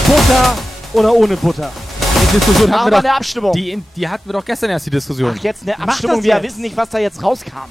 Butter oder ohne Butter? Die Diskussion Machen hatten wir wir doch, eine Abstimmung. Die, die hatten wir doch gestern erst, die Diskussion. Ach, jetzt eine Mach Abstimmung. das Wir jetzt. wissen nicht, was da jetzt rauskam.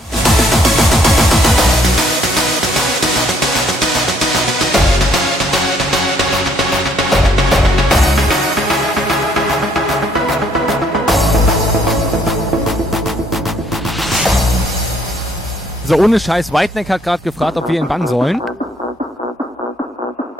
So, ohne Scheiß, Whiteneck hat gerade gefragt, ob wir ihn bannen sollen.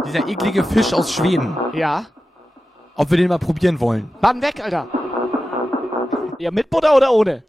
Dieser eklige Fisch aus Schweden. Ja. Ob wir den mal probieren wollen. Bann weg, Alter. Ja, mit Butter oder ohne?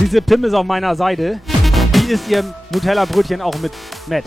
Diese Pim ist auf meiner Seite. Die isst ihr Nutella-Brötchen auch mit Matt.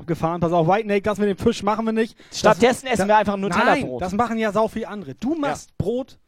Abgefahren. Pass auf, White Snake, das mit dem Fisch machen wir nicht. Stattdessen das, essen wir einfach ein Nutella-Brot. Nein, das machen ja sau viele andere. Du machst Brot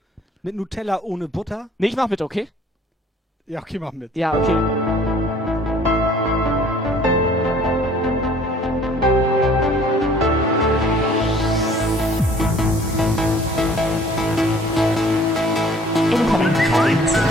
mit Nutella ohne Butter. Nee, ich mach mit, okay? Ja, okay, mach mit. Ja, okay.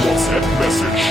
WhatsApp Message.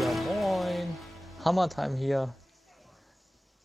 Ja, moin. Hammertime hier.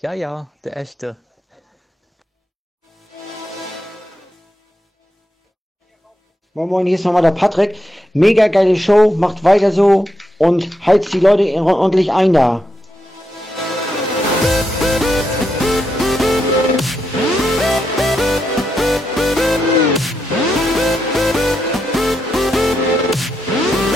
Ja, ja, der echte. Moin Moin, hier ist nochmal der Patrick. Mega geile Show, macht weiter so und heizt die Leute ordentlich ein da.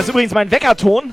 Das ist übrigens mein Weckerton.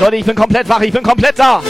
Leute, ich bin komplett wach, ich bin komplett da.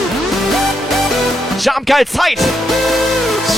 Jump geil Zeit.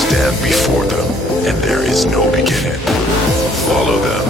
Stand before them, and there is no beginning. follow them,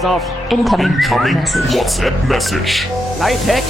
Pass auf. Incoming WhatsApp Message. Lifehack,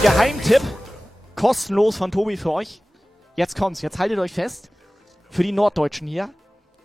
Geheimtipp, kostenlos von Tobi für euch. Jetzt kommt's, jetzt haltet euch fest. Für die Norddeutschen hier.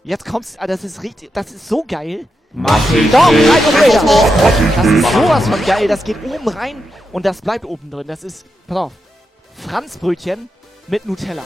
Jetzt kommt's, ah, das ist richtig, das ist so geil. Muffin Doch, Dip. rein und wieder. Muffin Das ist sowas von geil, das geht oben rein und das bleibt oben drin. Das ist, pass auf, Franzbrötchen mit Nutella.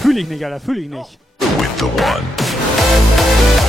Fühle ich nicht, Alter, fühle ich nicht. With the one.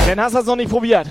Dann hast du es noch nicht probiert.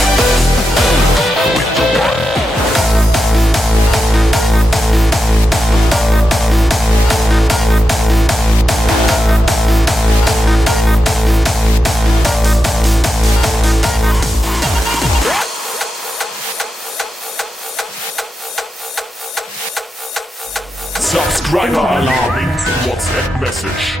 Subscriber Alarm. WhatsApp Message.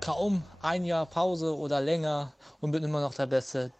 Kaum ein Jahr Pause oder länger und bin immer noch der Beste.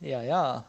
Ja, ja.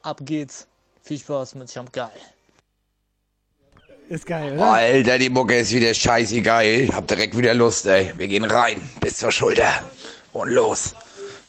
Ab geht's. Viel Spaß mit Jump Geil. Ist geil, Oh, Alter, die Mucke ist wieder scheiße geil. Hab direkt wieder Lust, ey. Wir gehen rein. Bis zur Schulter. Und los.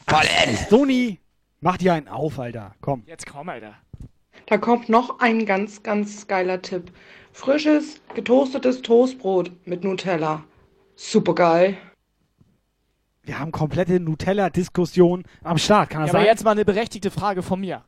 Pollen. Sony, mach dir einen auf, Alter. Komm. Jetzt komm, Alter. Da kommt noch ein ganz, ganz geiler Tipp. Frisches, getoastetes Toastbrot mit Nutella. Super geil. Wir haben komplette Nutella-Diskussion am Start. Kann das Ja, aber sein? jetzt mal eine berechtigte Frage von mir.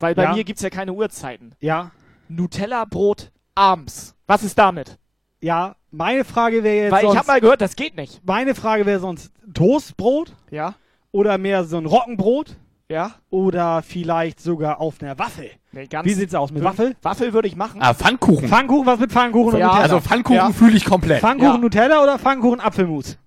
Weil bei Ja. mir gibt's ja keine Uhrzeiten. Ja. Nutella-Brot abends. Was ist damit? Ja, meine Frage wäre jetzt Weil ich sonst, hab mal gehört, das geht nicht. Meine Frage wäre sonst Toastbrot? Ja. Oder mehr so ein Roggenbrot? Ja. Oder vielleicht sogar auf einer Waffel? Nee, ganz- Wie sieht's aus mit Waffel? Waffel würde ich machen. Ah, Pfannkuchen. Pfannkuchen, was mit Pfannkuchen und Ja, Nutella? also Pfannkuchen fühle ich komplett. Pfannkuchen Ja. Nutella oder Pfannkuchen Apfelmus?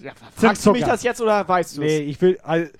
Ja, fragst du mich das jetzt oder weißt du Nee, ich will. Also,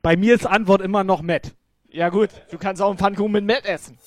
bei mir ist Antwort immer noch Matt. Ja gut, du kannst auch einen Pfannkuchen mit Met essen.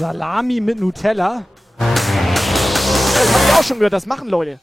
Salami mit Nutella? Das hab ich auch schon gehört, das machen Leute.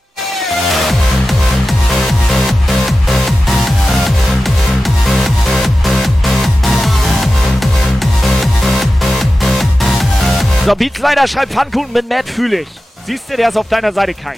So, Beats leider schreibt Pfannkuchen mit Matt fühle ich. Siehst du, der ist auf deiner Seite, Kai.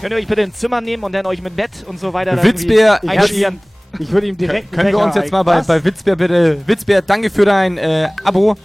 Könnt ihr euch bitte ins Zimmer nehmen und dann euch mit Matt und so weiter Witzbär, einschmieren? Ich würde ihm direkt Können wir uns jetzt mal bei, bei Witzbär bitte. Witzbär, danke für dein äh, Abo.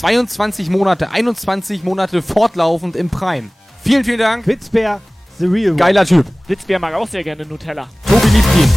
22 Monate, 21 Monate fortlaufend im Prime. Vielen, vielen Dank. Witzbär, the real one. Geiler Typ. Witzbär mag auch sehr gerne Nutella. Tobi liebt ihn.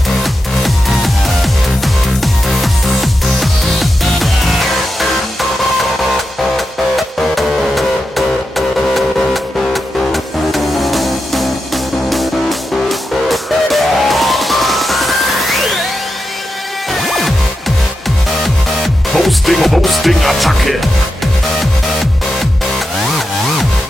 Hosting, Hosting, Attacke.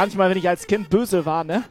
Manchmal, wenn ich als Kind böse war, ne?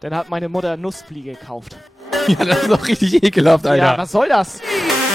Dann hat meine Mutter Nussbli gekauft. Ja, das ist doch richtig ekelhaft, Alter. Ja, was soll das?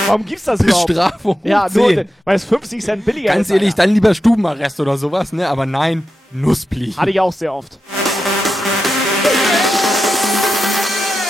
Warum gibt's das überhaupt? Bestrafung. Ja, hoch nur, 10. weil es 50 Cent billiger Ganz ist. ehrlich, dann lieber Stubenarrest oder sowas, ne? Aber nein, Nussbli. Hatte ich auch sehr oft.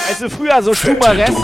Also früher so Stubenarrest.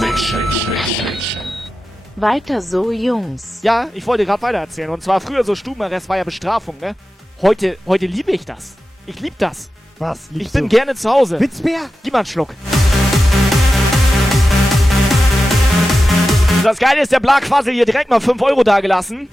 Weiter so, Jungs. Ja, ich wollte gerade weiter erzählen. Und zwar früher so Stubenarrest war ja Bestrafung, ne? Heute, heute liebe ich das. Ich liebe das. Was? Ich bin gerne zu Hause. Witzbär? Gib mal einen Schluck. Das Geile ist, der Blag quasi hier direkt mal 5 Euro dagelassen.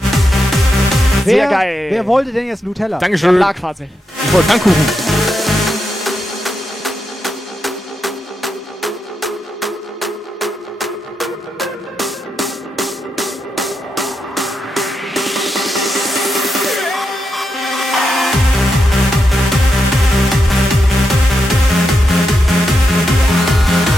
Sehr Wer, geil. wer wollte denn jetzt Nutella? Dankeschön. Der Blag quasi. Ich wollte Pfannkuchen.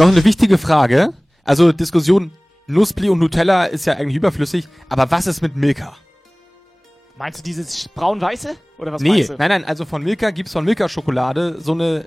Noch eine wichtige Frage. Also Diskussion Nussbli und Nutella ist ja eigentlich überflüssig, aber was ist mit Milka? Meinst du dieses braun-weiße? Oder was nee, meinst du? nein, nein, also von Milka gibt's von Milka Schokolade so eine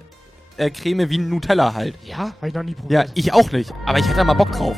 äh, Creme wie Nutella halt. Ja, hab ich noch nie Ja, probiert. ich auch nicht, aber ich hätte da mal Bock drauf.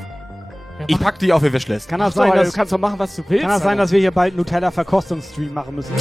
ich pack die auf die Wishlist. Kann das So, sein, dass, du kannst doch machen, was du willst. kann das sein, dass wir hier bald Nutella-Verkostungsstream machen müssen?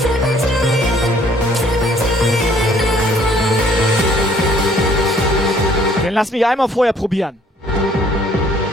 Dann lass mich einmal vorher probieren.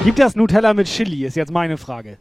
Gibt das Nutella mit Chili? Ist jetzt meine Frage.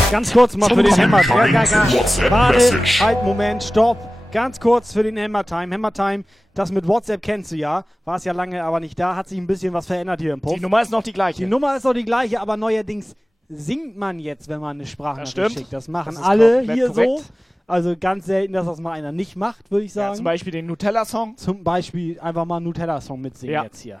Ganz kurz mal für den Hammer. Ja, ja, ja. Warte, halt, Moment, stopp. Ganz kurz für den Hammer Time. Hammer Time, das mit WhatsApp kennst du ja. War es ja lange aber nicht da. Hat sich ein bisschen was verändert hier im Puff. Die Nummer ist noch die gleiche. Die Nummer ist noch die gleiche, aber neuerdings singt man jetzt, wenn man eine Sprachnachricht Das schickt. Das machen Das alle hier korrekt. so. Also ganz selten, dass das mal einer nicht macht, würde ich sagen. Ja, zum Beispiel den Nutella-Song. Zum Beispiel einfach mal einen Nutella-Song mitsingen Ja. jetzt hier.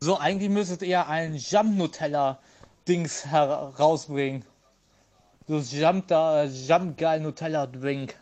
So, eigentlich müsstet ihr ein Jump-Nutella-Dings herausbringen. So Jump da, Jump geil Nutella-Drink.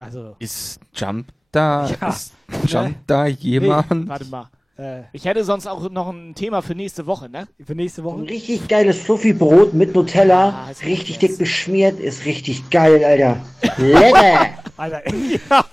Also. Ist Jump da? Ja. Ist Jump da jemand? Warte mal. Äh, Ich hätte sonst auch noch ein Thema für nächste Woche, ne? Für nächste Woche? Ein richtig geiles Fluffy-Brot mit Nutella, Ah, ist richtig dick beschmiert, ist richtig geil, Alter. Lecker! Alter, ja,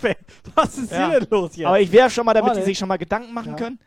was ist Ja. hier denn los jetzt? Aber ich wäre schon mal, damit Warte. die sich schon mal Gedanken machen Ja. können.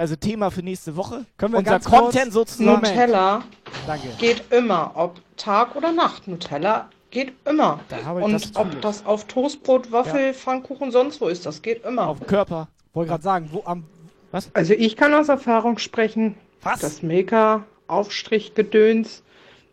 Also Thema für nächste Woche. Können wir Unser ganz kurz- Content sozusagen. Nutella Danke. geht immer, ob Tag oder Nacht. Nutella geht immer. Da habe ich Und das ob Gefühl. das auf Toastbrot, Waffel, Pfannkuchen, sonst wo ist, das geht immer. Auf dem Körper. Wollte gerade sagen, wo am. Was? Also ich kann aus Erfahrung sprechen. Was? Das Milka Aufstrichgedöns,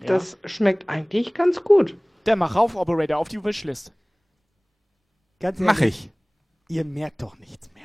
Ja. das schmeckt eigentlich ganz gut. Der mach rauf, Operator, auf die Wishlist. Ganz Mach ehrlich, ich. Ihr merkt doch nichts mehr.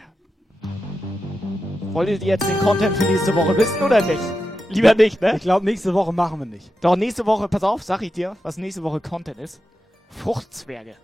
Wolltet ihr jetzt den Content für nächste Woche wissen oder nicht? Lieber nicht, ne? Ich glaube, nächste Woche machen wir nicht. Doch, nächste Woche, pass auf, sag ich dir, was nächste Woche Content ist. Fruchtzwerge.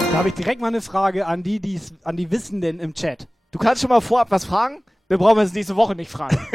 Da habe ich direkt mal eine Frage an die, die's, an die Wissenden im Chat. Du kannst schon mal vorab was fragen. Wir brauchen es nächste Woche nicht fragen.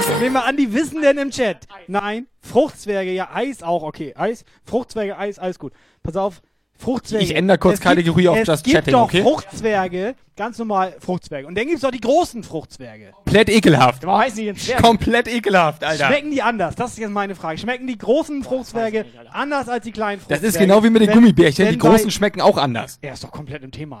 Nehmen wir an die Wissenden im Chat. Nein, Fruchtzwerge, ja, Eis auch, okay. Eis, Fruchtzwerge, Eis, alles gut. Pass auf, Fruchtzwerge. Ich ändere kurz Es Kategorie gibt, auf es Just gibt Chatting, doch okay? Fruchtzwerge, ganz normal Fruchtzwerge. Und dann gibt es doch die großen Fruchtzwerge. Komplett ekelhaft. Warum heißen die denn Zwerge? Komplett ekelhaft, Alter. Schmecken die anders? Das ist jetzt meine Frage. Schmecken die großen Fruchtzwerge anders als die kleinen Das Fruchtzwerge? ist genau wie mit den Wenn- Gummibärchen. Die bei- großen schmecken auch anders. Er ist doch komplett im Thema,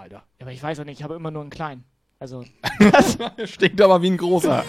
Alter. Ja, aber ich weiß auch nicht, ich habe immer nur einen kleinen. Also. Stinkt aber wie ein großer.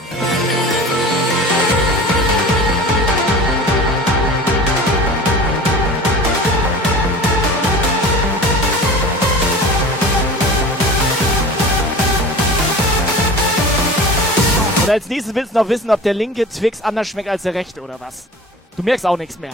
Und als nächstes willst du noch wissen, ob der linke Twix anders schmeckt als der rechte oder was? Du merkst auch nichts mehr.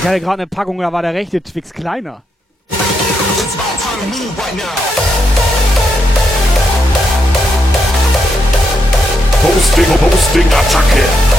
Ich hatte gerade eine Packung, da war der rechte Twix kleiner. Hosting, Hosting, Attacke.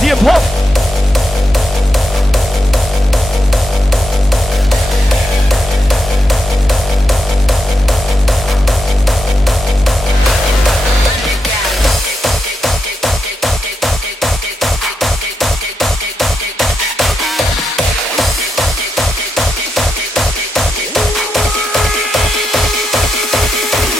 Hier im Pop. Where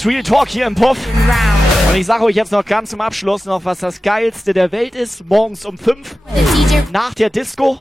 Yes, Real Talk hier im Puff. Und ich sage euch jetzt noch ganz zum Abschluss noch, was das Geilste der Welt ist. Morgens um 5. Nach der Disco.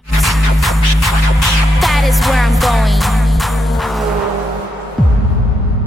That is where I'm going.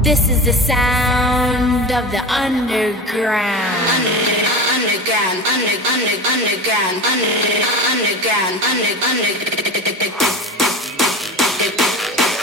This is the sound of the underground. Underground, under, under, underground, under, underground, under, under.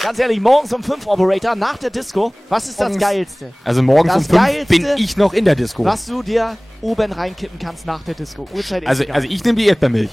Ganz ehrlich, morgens um 5 Operator, nach der Disco. Was ist das Morgens- Geilste? Also morgens das um fünf Geilste, bin ich noch in der Disco. Was du dir oben reinkippen kannst nach der Disco. Uhrzeit Also, also ich nehme die Erdbeermilch.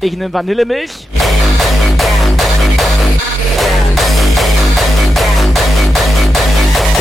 Ich nehme Vanillemilch.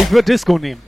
Ich würde Disco nehmen.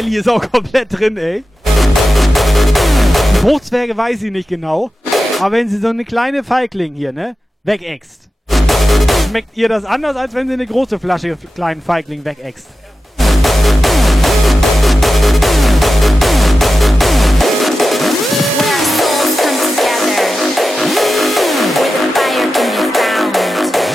Melli ist auch komplett drin, ey. Die Fruchtzwerge weiß ich nicht genau. Aber wenn sie so eine kleine Feigling hier, ne, wegäxt. Schmeckt ihr das anders, als wenn sie eine große Flasche kleinen Feigling wegäxt?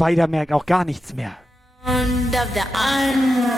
Spider merkt auch gar nichts mehr.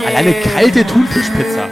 Alleine kalte Thunfischpizza.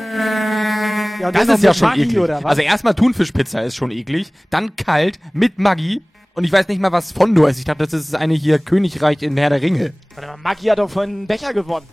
Ja, Das ist ja schon Maggi eklig. Also erstmal Thunfischpizza ist schon eklig, dann kalt mit Maggi und ich weiß nicht mal, was Fondo ist. Ich dachte, das ist eine hier Königreich in Herr der Ringe. Warte mal, Maggi hat doch von einen Becher gewonnen.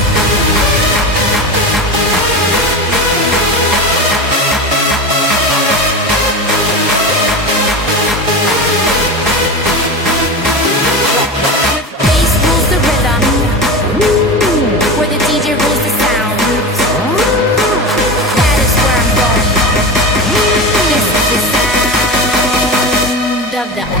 Love that one.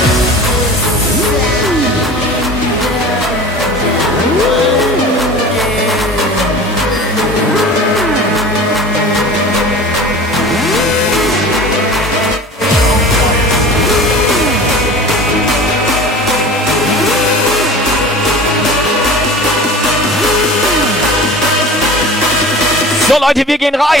Leute, wir gehen rein.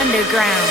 Underground.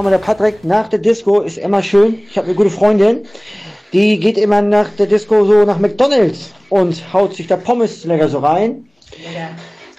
Nochmal der Patrick. Nach der Disco ist immer schön. Ich habe eine gute Freundin. Die geht immer nach der Disco so nach McDonalds und haut sich da Pommes lecker so rein.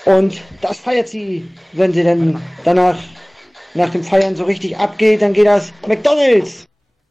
Und das feiert sie, wenn sie dann danach, nach dem Feiern so richtig abgeht, dann geht das McDonalds.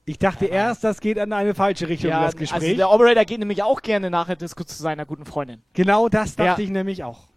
Ich dachte erst, das geht in eine falsche Richtung, Ja, das Gespräch. also der Operator geht nämlich auch gerne nach der Disco zu seiner guten Freundin. genau das dachte Ja. ich nämlich auch.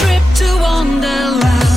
Trip to Wonderland.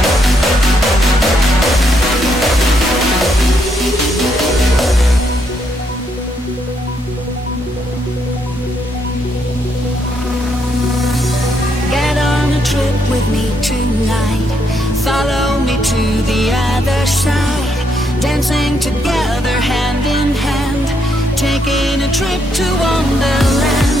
Taking a trip to Wonderland.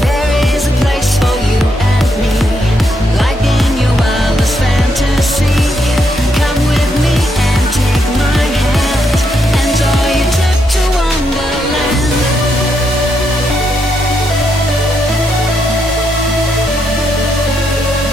There is a place for you and me. Like in your wildest fantasy. Come with me and take my hand. Enjoy your trip to Wonderland.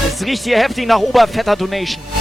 Es riecht hier heftig nach Oberfetter Donation.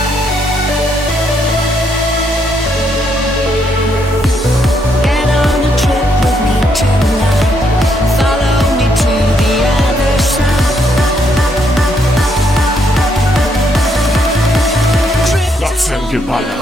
and goodbye.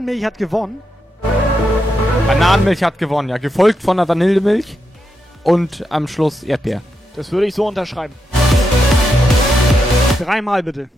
Bananenmilch hat gewonnen. Bananenmilch hat gewonnen, ja. Gefolgt von der Vanillemilch und am Schluss Erdbeer. Das würde ich so unterschreiben. Dreimal bitte.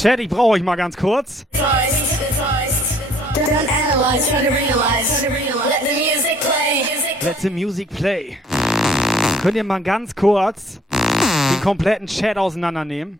Chat, ich brauche euch mal ganz kurz. Let the music play. Könnt ihr mal ganz kurz den kompletten Chat auseinandernehmen?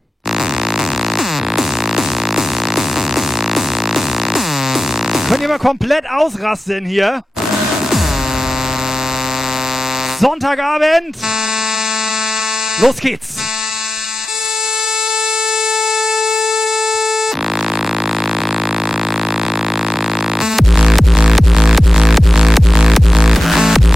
Könnt ihr mal komplett ausrasten hier? Sonntagabend. Los geht's.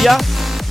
Hier.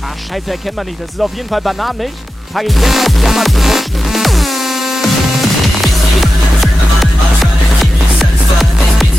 Ah, scheiße, erkennt man nicht. Das ist auf jeden Fall Bananenmilch. Packe ich jetzt auf die Amazon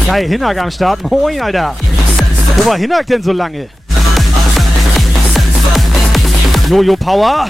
Geil, Hinak am Start. Moin, Alter. Wo war Hinak denn so lange? Jojo Power.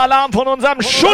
Subscriber-Alarm von unserem Schulli!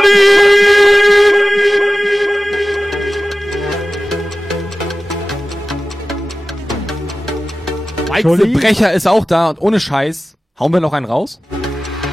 The Brecher ist auch da und ohne Scheiß. Hauen wir noch einen raus?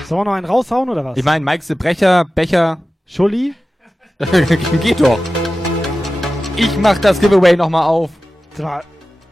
Sollen wir noch einen raushauen oder was? Ich meine, Mike Brecher, Becher. Schulli? Geht doch. Ich mach das Giveaway nochmal auf.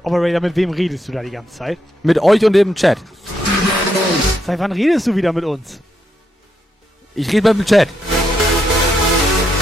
Operator, mit wem redest du da die ganze Zeit? Mit euch und dem Chat. Seit wann redest du wieder mit uns? Ich rede mit dem Chat.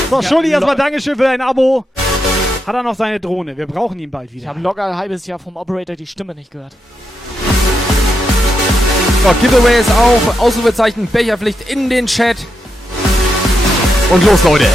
So, Ja, Schulli, erstmal Dankeschön für dein Abo. Hat er noch seine Drohne? Wir brauchen ihn bald Ich wieder. habe locker ein halbes Jahr vom Operator die Stimme nicht gehört. So, Giveaway ist auch. Ausrufezeichen Becherpflicht in den Chat. Und los, Leute.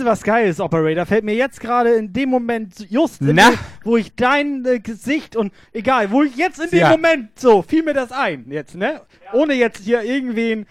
Du, was geil ist, Operator? Fällt mir jetzt gerade in dem Moment, just in dem, wo ich dein äh, Gesicht und egal, wo ich jetzt in dem Ja. Moment so, fiel mir das ein, jetzt, ne? Ohne jetzt hier irgendwen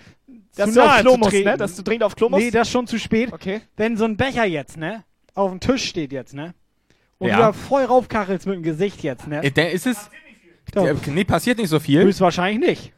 Dass zu du auf nahe Klo zu musst, treten. ne? Dass du dringend auf Klo musst? Nee, das ist schon zu spät. Okay. Wenn so ein Becher jetzt, ne? Auf dem Tisch steht jetzt, ne? Und Ja. du da voll raufkachelst mit dem Gesicht jetzt, ne? Äh, Der ist es. Ja, nee, passiert nicht so viel. Höchstwahrscheinlich nicht.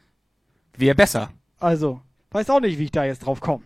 Wäre besser. Also, weiß auch nicht, wie ich da jetzt drauf komme.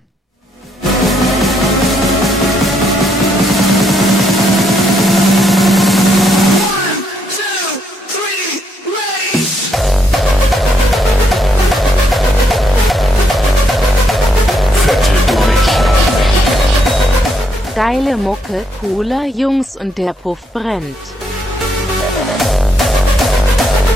Geile Mucke, cooler Jungs und der Puff brennt.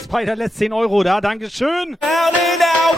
Spider lässt 10 Euro da, Dankeschön.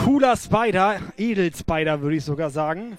Cooler Spider, Edel-Spider würde ich sogar sagen.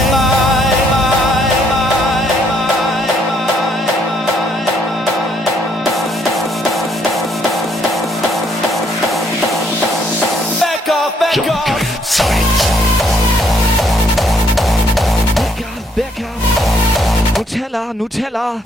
Nutella, Nutella.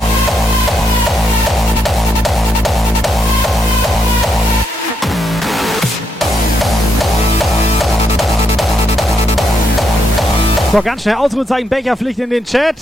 So, ganz schnell Ausrufezeichen Becherpflicht in den Chat.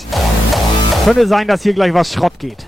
Könnte sein, dass hier gleich was Schrott geht.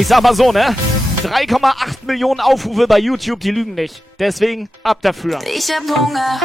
Ich sag mal so, ne? 3,8 Millionen Aufrufe bei YouTube, die lügen nicht. Deswegen ab dafür. Ich hab Hunger.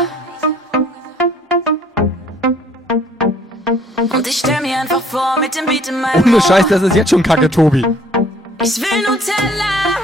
Und ich stell mir einfach vor, mit dem Beat in meinem Ohne. Scheiß, das ist jetzt schon kacke, Tobi. Ich will Nutella.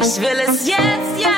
Ich will es jetzt, ja.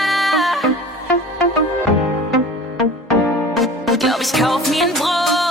Glaub ich kauf mir ein Brot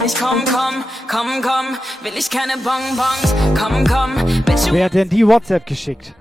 wenn ich komm, komm, komm, komm, will ich keine Bonbons. Komm, komm, bitch, Wer hat denn die WhatsApp geschickt?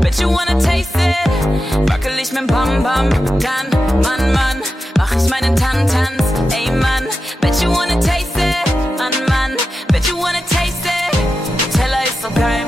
Bet you wanna taste it? Wackel ich mit Bam Bam, dann, Mann, Mann, mach ich meinen Tantanz, ey Mann. Bet you wanna taste it? Mann, Mann, bet you wanna taste it? Teller ist so geil,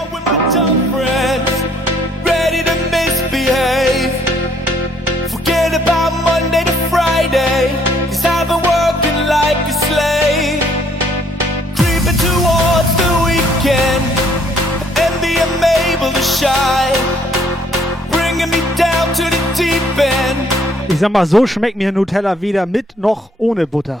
Bringing mich down to the deep end. Ich sag mal, so schmeckt mir Nutella weder mit noch ohne Butter.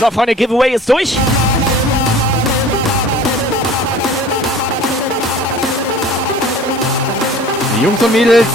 So, Freunde, Giveaway ist durch. Die Jungs und Mädels,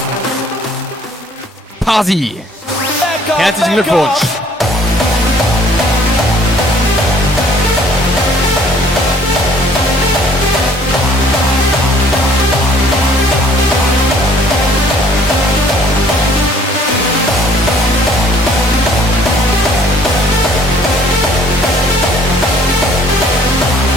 Parsi. Herzlichen Glückwunsch.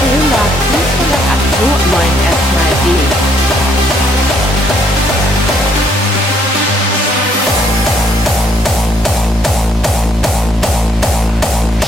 Schöler 508 Rotwein.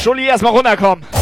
Schulli, erstmal runterkommen.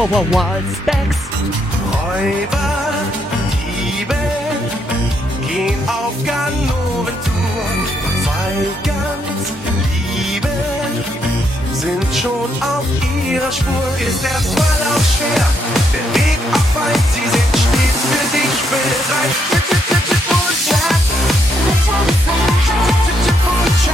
what, what, what's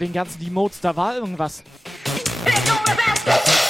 unter den ganzen Emotes, da war irgendwas.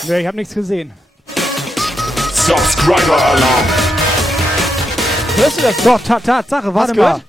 Nö, ich habe nichts gesehen. Subscriber Alarm. Hörst du das? Doch, Ta- Tatsache, warte mal.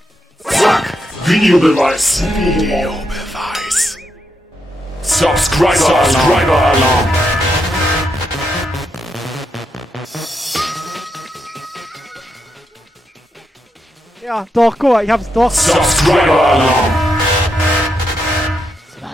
Zack. Videobeweis. Videobeweis. Subscriber, Subscriber Alarm. Ja, doch, guck mal, ich hab's doch. Subscriber Alarm.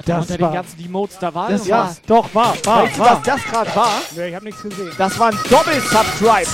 War da Das unter war- den ganzen Emotes, da war Das ja, doch, war, war, Weißt du, war. was das gerade war? Nö, ich habe nichts gesehen. Das war ein Doppel-Subscribe.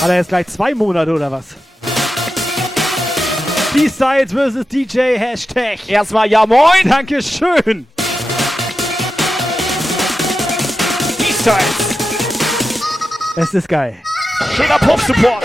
Hat er jetzt gleich zwei Monate oder was? B-Styles vs. DJ Hashtag. Erstmal ja moin. Dankeschön. B-Styles. Es ist geil. Schöner Pop-Support.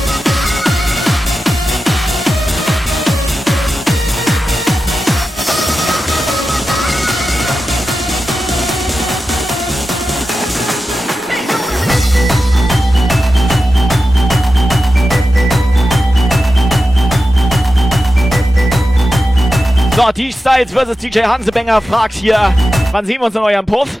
So, D-Styles vs. DJ Hansebenger fragt hier, wann sehen wir uns in eurem Puff?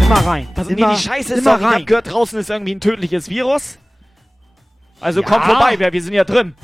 Immer rein. Also, immer, nee, die Scheiße ist immer doch, ich hab rein. gehört, draußen ist irgendwie ein tödliches Virus. Also Ja. kommt vorbei, wir, wir sind ja drin.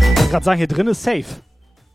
Ich wollte gerade sagen, hier drin ist safe.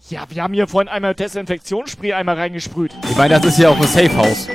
Ja, wir haben hier vorhin einmal Desinfektionsspray einmal reingesprüht. Ich meine, das ist ja auch ein Safe House.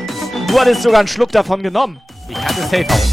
Du hattest sogar einen Schluck davon genommen. Ich hatte Safe House.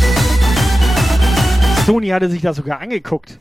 Sony hatte sich das sogar angeguckt.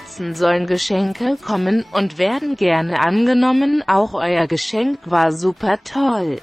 Herzen sollen Geschenke kommen und werden gerne angenommen. Auch euer Geschenk war super toll.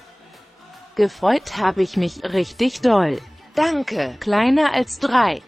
Gefreut habe ich mich richtig doll. Danke. Kleiner als drei.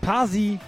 Pasi.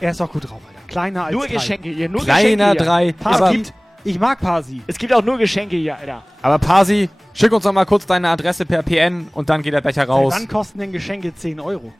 Er ist auch gut drauf, Alter. Kleiner als Nur drei. Geschenke hier, nur Kleiner Geschenke drei. hier. Pasi. Gibt- ich mag Pasi. Es gibt auch nur Geschenke hier, Alter. aber Pasi, schick uns doch mal kurz deine Adresse per PN und dann geht der Becher raus. Wann kosten denn Geschenke 10 Euro?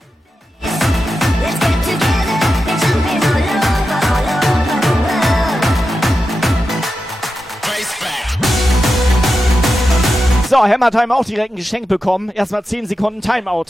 So, Hammer Time auch direkt ein Geschenk bekommen. Erstmal 10 Sekunden Timeout.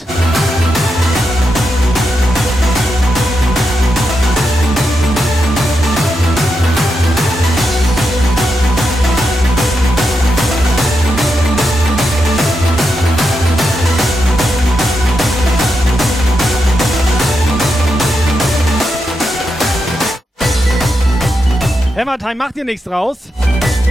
Hammertime macht dir nichts draus.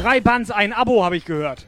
Drei Bands, ein Abo, habe ich gehört.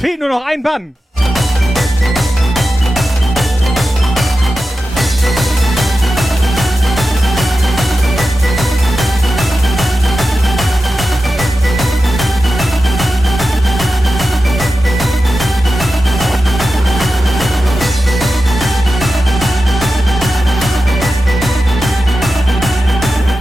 Fehlt nur noch ein Bann.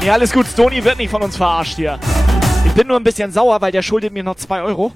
Ja, alles gut, Stony wird nicht von uns verarscht hier. Ich bin nur ein bisschen sauer, weil der schuldet mir noch 2 Euro.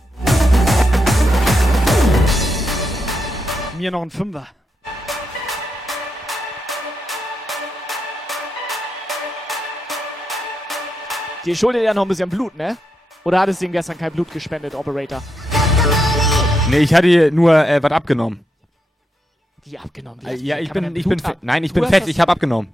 Mir noch ein Fünfer. Dir schuldet er noch ein bisschen Blut, ne? Oder hattest du ihm gestern kein Blut gespendet, Operator? Nee, ich hatte nur äh, was abgenommen. Die abgenommen. Wie Äh, ja, ich bin, ich Blut bin, ab- fe- nein, ich Du bin fett, ich habe abgenommen.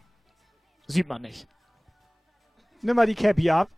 Sieht man nicht. Nimm mal die Cappy ab.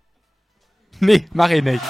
Nee, mach ich nicht.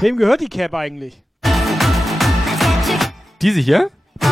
Wem gehört die Cap eigentlich? Diese hier? Ja,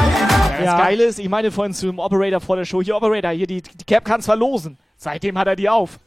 das Ja. Geile ist, ich meine vorhin zum Operator vor der Show, hier Operator, hier die, die Cap kannst verlosen. Seitdem hat er die auf.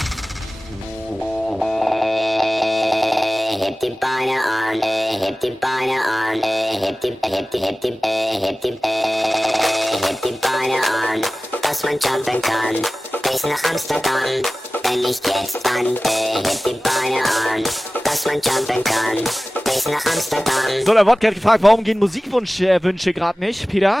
Der Wodka hat gefragt, warum gehen Musikwünsche äh, gerade nicht, Peter?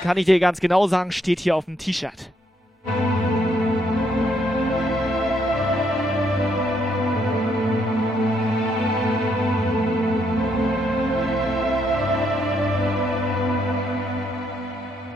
Kann ich dir ganz genau sagen, steht hier auf dem T-Shirt.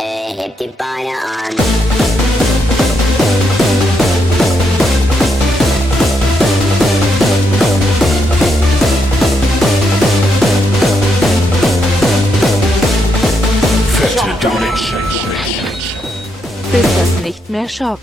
Äh, heb die Beine an. Bis das nicht mehr schockt.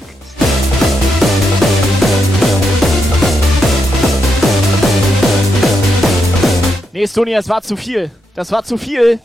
Nee, Stony, das war zu viel. Das war zu viel.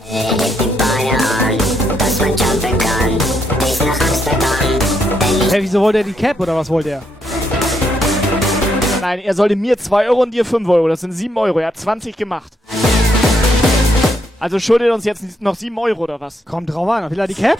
Amsterdam. Hä, wieso wollte er die Cap oder was wollte er? Nein, er sollte mir 2 Euro und dir 5 Euro. Das sind 7 Euro. Er hat 20 gemacht. Also schuldet uns jetzt noch 7 Euro oder was? Kommt drauf an. Will er die Cap?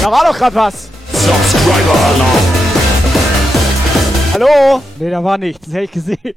Da war doch gerade was. Subscriber Alarm. Hallo? Nee, da war nichts. Das hätte ich gesehen.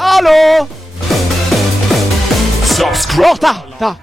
Hallo? Subscriber. Doch, da, da.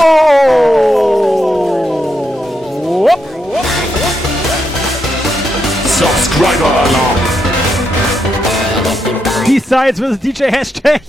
Oh! Subscriber Alarm. Die Styles vs. DJ Hashtag.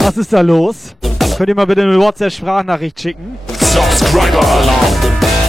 Was ist da los? Könnt ihr mal bitte eine WhatsApp-Sprachnachricht schicken? Subscriber Alarm.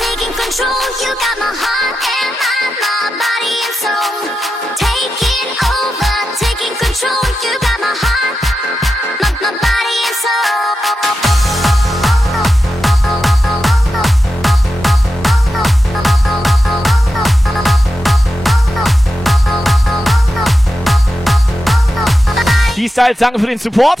Styles, danke für den Support.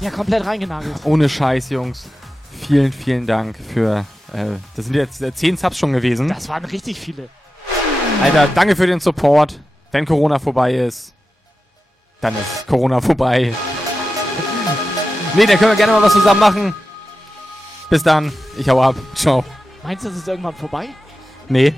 Ja, komplett reingenagelt. Ohne Scheiß, Jungs. Vielen, vielen Dank für. Äh, das sind jetzt äh, 10 Subs schon gewesen. Das waren richtig viele. Alter, danke für den Support. Wenn Corona vorbei ist, dann ist Corona vorbei. Nee, da können wir gerne mal was zusammen machen. Bis dann. Ich hau ab. Ciao. Meinst du, das ist irgendwann vorbei? Nee.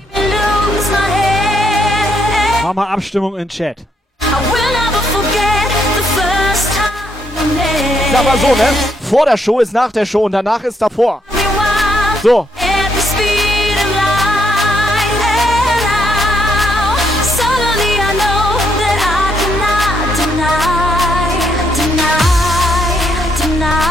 Mach mal Abstimmung in Chat. Sag mal so, ne? Vor der Show ist nach der Show und danach ist davor. So.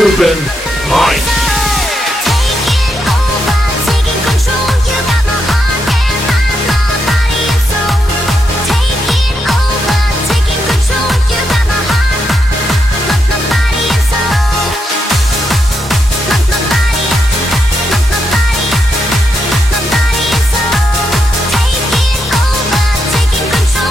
Open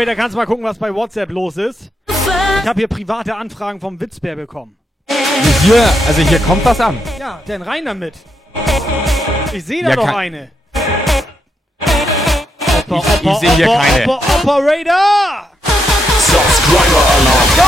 head. Operator, kannst du mal gucken, was bei WhatsApp los ist? Ich habe hier private Anfragen vom Witzbär bekommen. Hier, also hier kommt was an. Ja, denn rein damit. Ich sehe da Ja, noch kann- eine. Ich, ich sehe hier keine. Oper, Operator! Subscriber Alarm. Go!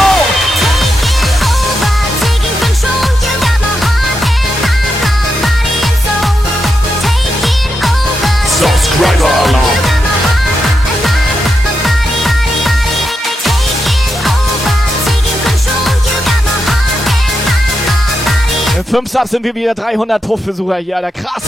Taking control, 5 Subs sind wir wieder 300 Puff-Besucher hier, Alter. Krass.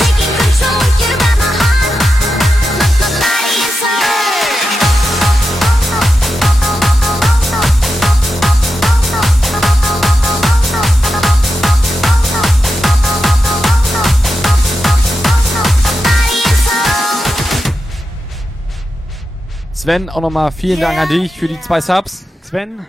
Sven, auch nochmal vielen Dank an dich für die zwei Subs. Sven,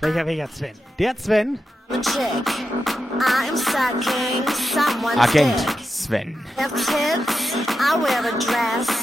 welcher, welcher Sven? Der Sven? Agent. Sven.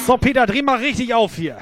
So, Peter, dreh mal richtig auf hier.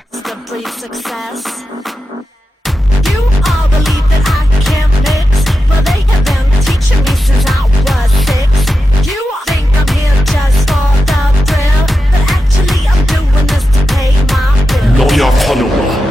to breed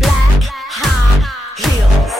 black high heels.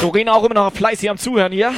Doreen auch immer noch fleißig am Zuhören hier.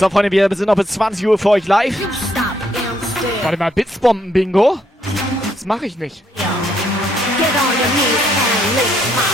So, Freunde, wir sind noch bis 20 Uhr für euch live. Warte mal, Blitzbomben-Bingo? Das mache ich nicht. Get on your knees and lick my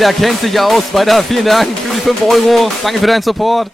Spider kennt sich aus. Spider, vielen Dank für die 5 Euro. Danke für deinen Support.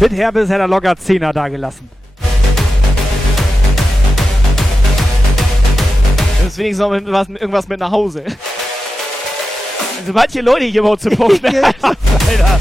Mit Herbes hätte er locker 10er da gelassen. Das ist wenigstens noch mit was, irgendwas mit nach Hause. Also, sobald hier Leute hier überhaupt zu punkten. Alter.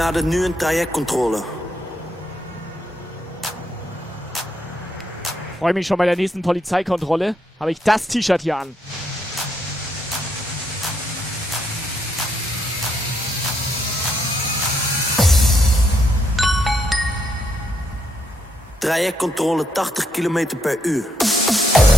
Nadert nu een trajectcontrole. Freue mich schon bei der nächsten Polizeikontrolle. Habe ich das T-Shirt hier an. Trajectcontrole 80 km per uur.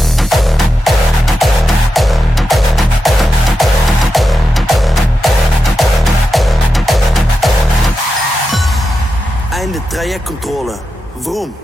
Trajectcontrole. Vroom.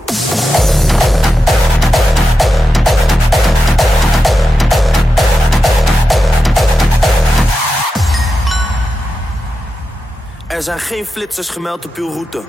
Er zijn geen flitsers gemeld op uw route.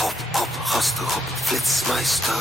Hop, hop, gas erop, flitsmeister.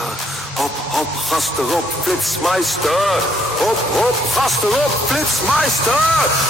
Hop, hop, gas erop, flitsmeister. Hop, hop, gas erop, flitsmeister.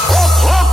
Hop, hop,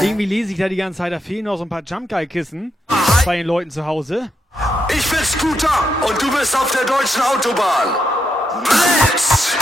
Irgendwie lese ich da die ganze Zeit, da fehlen noch so ein paar Jump Guy Kissen bei den Leuten zu Hause. Ich bin Scooter und du bist auf der deutschen Autobahn. Blitz!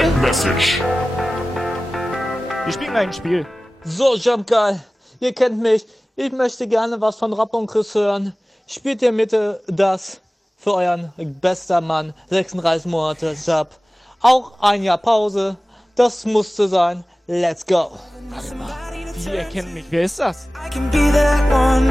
WhatsApp Message. Wir spielen ein Spiel. So, Jump Guy, ihr kennt mich. Ich möchte gerne was von Rapp und Chris hören. Spielt ihr Mitte das für euren bester Mann, 36 Monate Job. Auch ein Jahr Pause. Das musste sein. Let's go. Die erkennen mich. Wer ist das? I can be that one.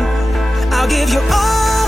I'll give you all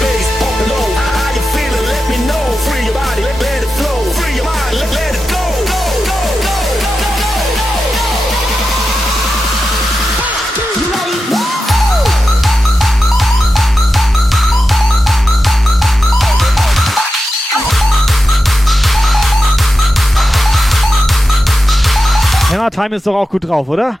Hammer Time ist doch auch gut drauf, oder?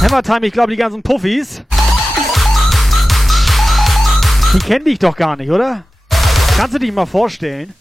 Hammer Time, ich glaube, die ganzen Puffis. Die kennen dich doch gar nicht, oder? Kannst du dich mal vorstellen?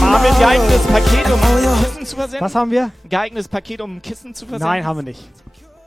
Haben wir ein geeignetes Paket, um Kissen zu versenden? Was haben wir? Ein geeignetes Paket, um Kissen zu versenden? Nein, haben wir nicht.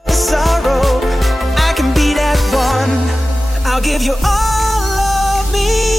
Sorrow, I can be that one. I'll give you all of me.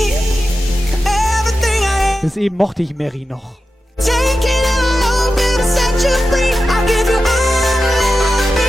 Bis eben mochte ich Mary noch. Take it all, gonna set you free. I'll give you all of me.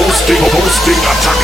Bass,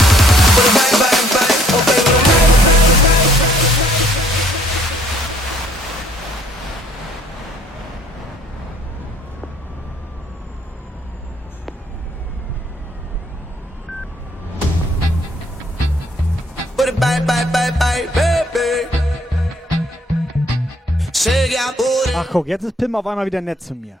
guck, jetzt ist Pim auf einmal wieder nett zu mir.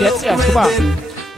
jetzt erst. Guck mal,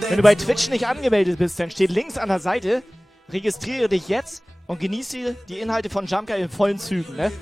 wenn du bei Twitch nicht angemeldet bist, dann steht links an der Seite, registriere dich jetzt und genieße die Inhalte von Jumpguy in vollen Zügen, ne?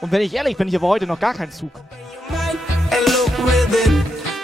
Und wenn ich ehrlich bin, ich habe heute noch gar keinen Zug.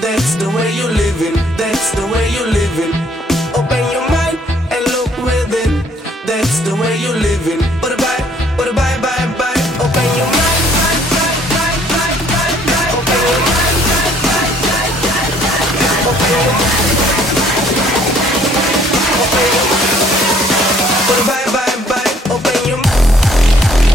That's the way you living. That's the way you living. Open your mind and look within. That's the way you living. Bye bye, bye bye, bye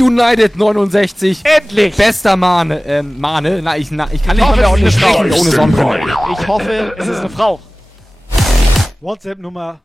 United 69. Endlich! Bester Mane. Ähm, Mane? Na, ich, na, ich kann Ich nicht hoffe, mal ohne sprechen, ohne Sonnenbrille. Ich hoffe, es ist eine Frau. WhatsApp-Nummer.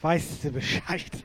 Weißt du Bescheid?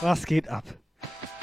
Was geht ab?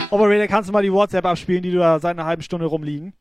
Operator, kannst du mal die WhatsApp abspielen, die du da seit einer halben Stunde rumliegen?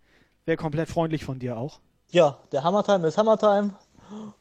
Wäre komplett freundlich von dir auch. Ja, der Hammertime ist Hammertime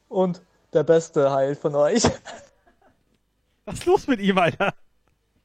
und der Beste heilt von euch. Was ist los mit ihm, Alter?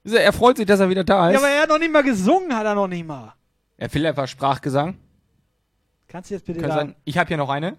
Er freut sich, dass er wieder da ist. Ja, aber er hat noch nicht mal gesungen, hat er noch nicht mal. er will einfach Sprachgesang. Kannst du jetzt bitte Kann sein, ich habe hier noch eine.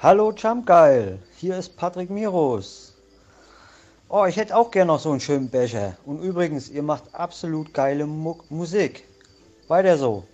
Hallo Jumpgeil, hier ist Patrick Miros. Oh, ich hätte auch gerne noch so einen schönen Becher. Und übrigens, ihr macht absolut geile Mu Musik. Weiter so.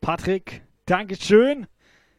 Patrick, Dankeschön.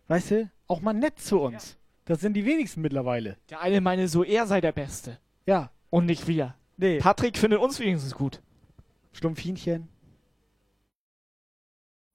Weißt du, auch mal nett zu uns. Das sind die wenigsten mittlerweile. Der eine meine so, er sei der Beste. Ja. Und nicht wir. Nee. Patrick findet uns wenigstens gut. Stumpfinchen.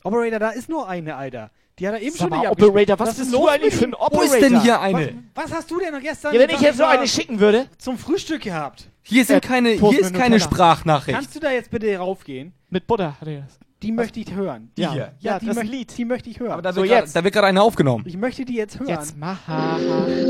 Operator, da ist nur eine, Alter. Die hat er eben Sag schon mal, nicht Operator, was ist bist du eigentlich für ein? Operator? Wo ist denn hier eine? Was, was hast du denn noch gestern Ja, wenn ich jetzt so eine schicken würde. zum Frühstück gehabt? Hier sind keine, Toast hier ist keine. Sprachnachricht. Kannst du da jetzt bitte raufgehen? Mit Butter hat er das. Die möchte ich hören. Die ja. hier? Ja, Ja, die, das möcht- die möchte ich hören. Aber da wird grad- da wird gerade eine aufgenommen. Ich möchte die jetzt hören. Jetzt mach.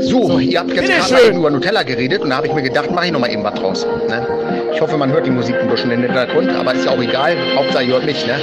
So, ihr habt jetzt gerade über Nutella geredet und da habe ich mir gedacht, mache ich noch mal eben was draus. Ne? Ich hoffe, man hört die Musik ein bisschen im Hintergrund, aber ist ja auch egal. Hauptsache, ihr hört mich, ne?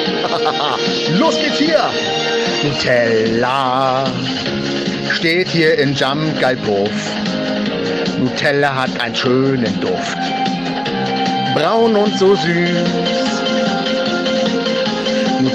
Los geht's hier! Nutella steht hier in Jump Galpuff. Nutella hat einen schönen Duft. Braun und so süß.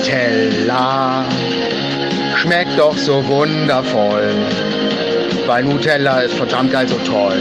Nutella schmeckt doch so wundervoll, weil Nutella ist von Jumpgeil so toll.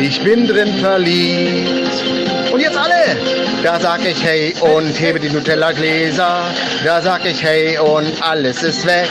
Ich bin drin verliebt. Und jetzt alle! Da sag ich hey und hebe die Nutella-Gläser. Da sag ich hey und alles ist weg.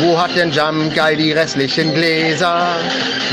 Wo hat denn Jumpgeil die restlichen Gläser?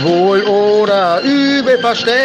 Wohl oder übel versteckt?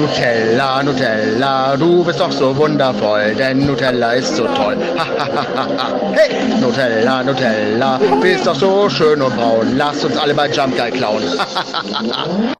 Nutella, Nutella, du bist doch so wundervoll, denn Nutella ist so toll. Hey, Nutella, Nutella, bist doch so schön und braun. Lass uns alle bei Jump Guy klauen. Ha, ha, ha, ha, ha.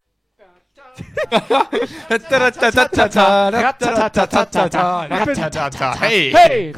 Hey! Hey!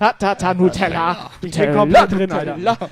Ratata Nutella. Ich bin komplett drin, Alter.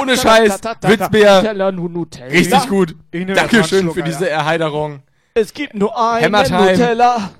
Ohne Scheiß, Witzbär. Nutella, Nutella. Richtig gut. Dankeschön für diese Erheiterung. Es gibt nur einen. Nutella.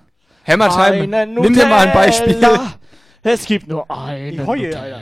Hammertime, Einen nimm dir mal ein Beispiel. Es gibt nur einen Nutella.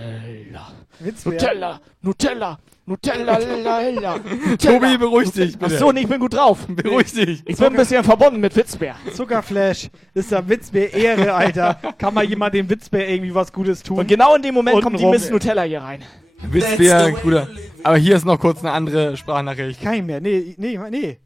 Witzbär. Nutella, Nutella, Nutella, Lala. Tobi, beruhig dich, bitte. Achso, nee, ich bin gut drauf. Beruhig dich. Ich bin ein bisschen verbunden mit Witzbär. Zuckerflash ist der Witzbär Ehre, Alter. Kann mal jemand dem Witzbär irgendwie was Gutes tun? Und genau in dem Moment kommt die Miss. Nutella hier rein. Witzbär, Bruder. Aber hier ist noch kurz eine andere Sprachnachricht. Kann ich mehr. Nee, nee, nee.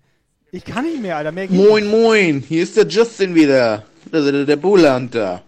Ich kann nicht mehr, Alter. Mehr Moin, moin, hier ist der Justin wieder. Der, der, der Bullhunter.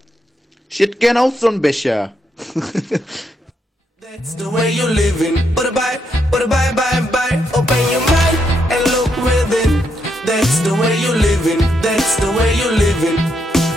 Ich hätte gern auch so einen Becher. That's the way you're living. But bye, but bye, bye, bye. Open your mind and look within. That's the way you're living. That's the way you're living.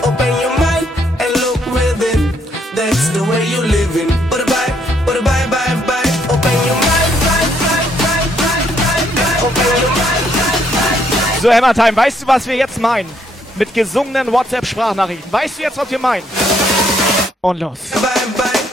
Open your mind and look within. That's the way you're living. But bye, but bye, bye, bye. Open your mind, bye, bye, bye, bye, bye, bye. Open your mind, bye, bye, bye. So, Hammertime, weißt du, was wir jetzt meinen? Mit gesungenen WhatsApp-Sprachnachrichten. Weißt du jetzt, was wir meinen? Und los.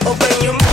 Open your There's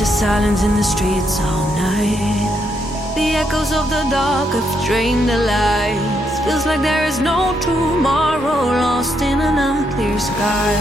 a silence in the streets all night. The echoes of the dark have drained the lights. Feels like there is no tomorrow lost in an unclear sky.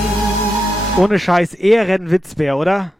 Ohne Scheiß Ehren Witzbär, oder?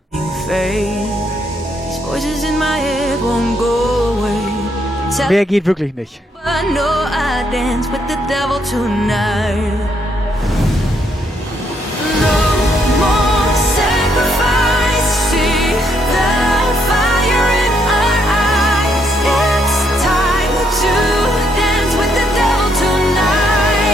Mehr geht wirklich nicht. I know I dance with the devil tonight.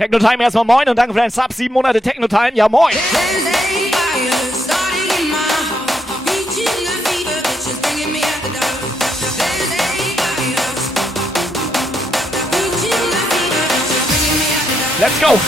Technotime erstmal moin und danke für deinen Sub. Sieben Monate Technotime. Ja, moin. Let's go.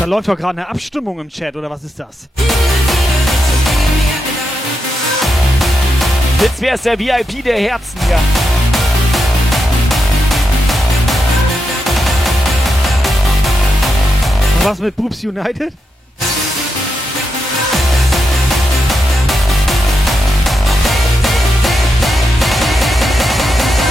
Da läuft doch gerade eine Abstimmung im Chat, oder was ist das? Jetzt wäre es der VIP der Herzen hier. Was mit Boobs United?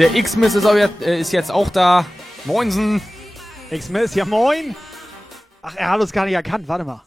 Der X-Miss ist, äh, ist jetzt auch da. Moinsen. X-Miss, ja moin. Ach, er hat uns gar nicht erkannt. Warte mal.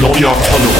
Neuer Follower.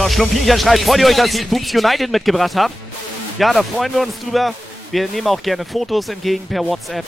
So, Schlumpfinchen schreibt, freut ihr euch, dass ich Boops United mitgebracht habe? Ja, da freuen wir uns drüber. Wir nehmen auch gerne Fotos entgegen per WhatsApp.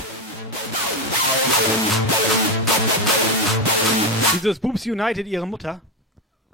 Wieso ist Boobs United ihre Mutter?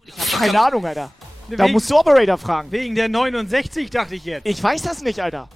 Ich hab keine Ahnung, Alter. Da Wegen- musst du Operator fragen. Wegen der 69 dachte ich jetzt. Ich weiß das nicht, Alter.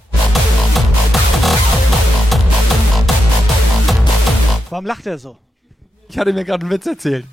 Warum lacht er so? Ich hatte mir gerade einen Witz erzählt.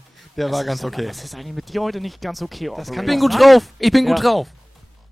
Der war ganz okay. Das ist eigentlich mit dir heute nicht ganz okay, Das Ich bin gut sein. drauf. Ich bin gut Ja. drauf.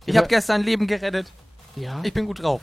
Ich habe gestern ein Leben gerettet. Ja. Ich bin gut drauf.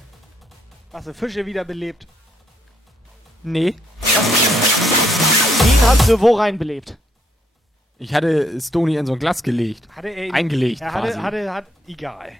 Hast du Fische wiederbelebt? Nee. Wen hast du wo reinbelebt? Ich hatte Stony in so ein Glas gelegt. Hatte er ihn- Eingelegt Er quasi. hatte, hatte, hat, egal.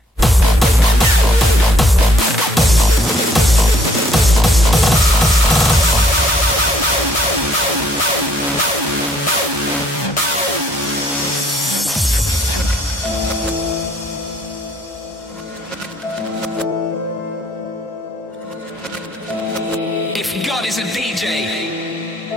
God is a DJ,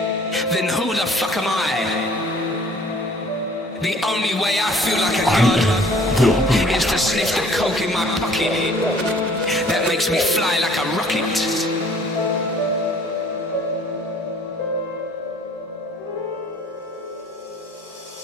then who the fuck am I? The only way I feel like a god is to sniff the coke in my pocket. That makes me fly like a rocket.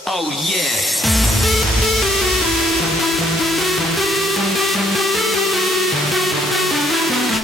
Oh yeah.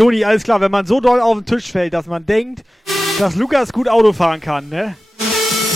Stoni, alles klar, wenn man so doll auf den Tisch fällt, dass man denkt, dass Lukas gut Auto fahren kann, ne?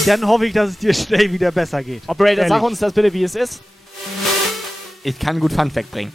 Dann hoffe ich, dass es dir schnell wieder besser geht. Operator, Ehrlich. sag uns das bitte, wie es ist. Ich kann gut Fun Fact bringen.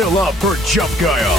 Still up for Jump Guile?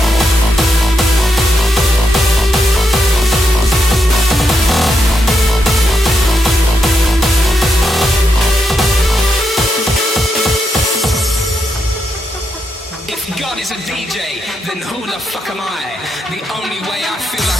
If God is a DJ, then who the fuck am I? The only way I feel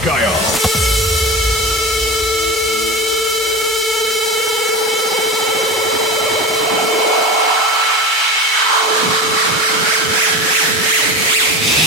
Prospect Jump Guile.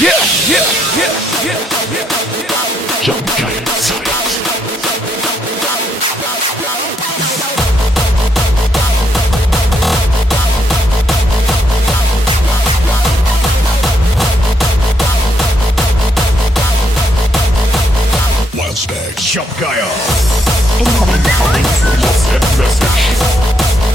Yeah, yeah, yeah,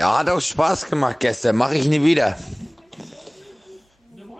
Ja, hat auch Spaß gemacht gestern. Mache ich nie wieder.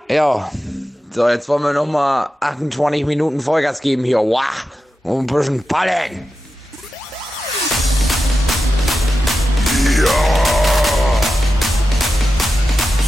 Ja. So, jetzt wollen wir nochmal 28 Minuten Vollgas geben hier. Wow. Und ein bisschen ballen. Ja.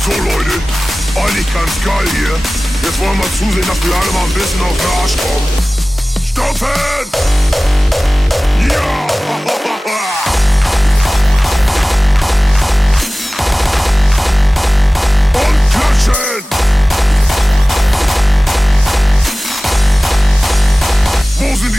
So Leute, eigentlich ganz geil hier. Jetzt wollen wir zusehen, dass wir alle mal ein bisschen auf den Arsch kommen. Stoppen! Ja!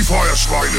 Die Feuerschweine?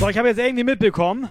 So, ich habe jetzt irgendwie mitbekommen,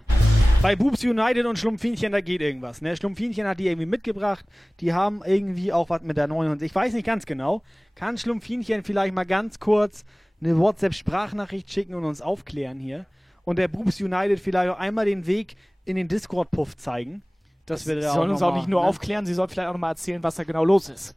bei Boobs United und Schlumpfinchen, da geht irgendwas. Ne? Schlumpfinchen hat die irgendwie mitgebracht. Die haben irgendwie auch was mit der neuen. Ich weiß nicht ganz genau. Kann Schlumpfinchen vielleicht mal ganz kurz eine WhatsApp-Sprachnachricht schicken und uns aufklären hier? Und der Boobs United vielleicht auch einmal den Weg in den Discord-Puff zeigen. Das wir Sie da sollen uns auch nicht nur ne? aufklären, sie soll vielleicht auch noch mal erzählen, was da genau los ist.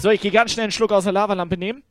So, ich gehe ganz schnell einen Schluck aus der Lavalampe nehmen.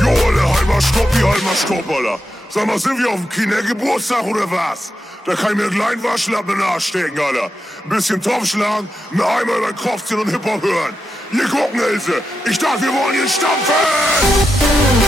Jo, halt mal Stopp, halt mal Stopp, Alter. Sag mal, sind wir auf dem Kindergeburtstag oder was? Da kann ich mir einen kleinen Waschlappen in den Arsch stecken, Alter. Ein bisschen Topf schlagen, einen Eimer über den Kopf ziehen und Hip-Hop hören. Hier gucken, Else. Ich dachte, wir wollen hier stampfen!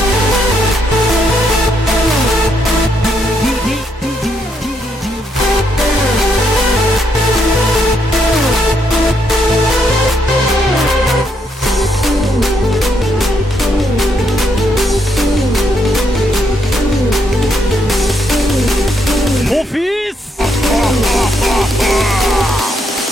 Profis!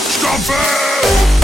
So,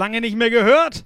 lange nicht mehr gehört.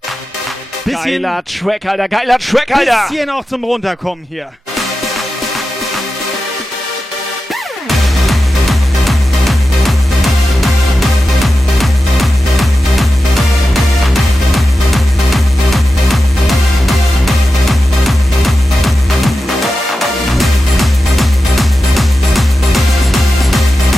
Geiler Track, Alter, geiler Track, Alter. Bisschen auch zum Runterkommen hier.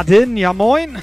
Martin, ja moin.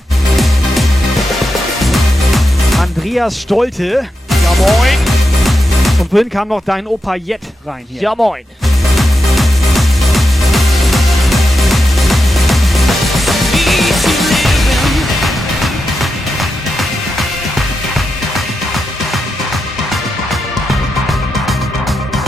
Andreas Stolte. Ja moin. Und vorhin kam noch dein Opa Jet rein hier. Ja moin.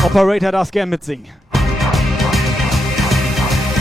Operator darfst gern mitsingen.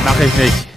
Mach ich nicht.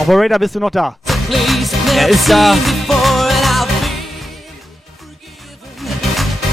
Operator, bist du noch da? Er ist da.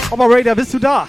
Operator, bist du da?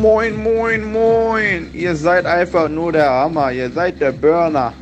Moin, moin, moin. Ihr seid einfach nur der Hammer. Ihr seid der Burner.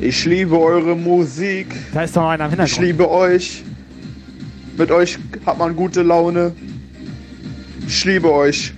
Ich liebe eure Musik. Da ist doch einer im Ich Hintergrund. liebe euch. Mit euch hat man gute Laune. Ich liebe euch.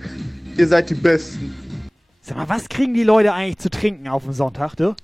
Ihr seid die Besten. Sag mal, was kriegen die Leute eigentlich zu trinken auf dem Sonntag, du?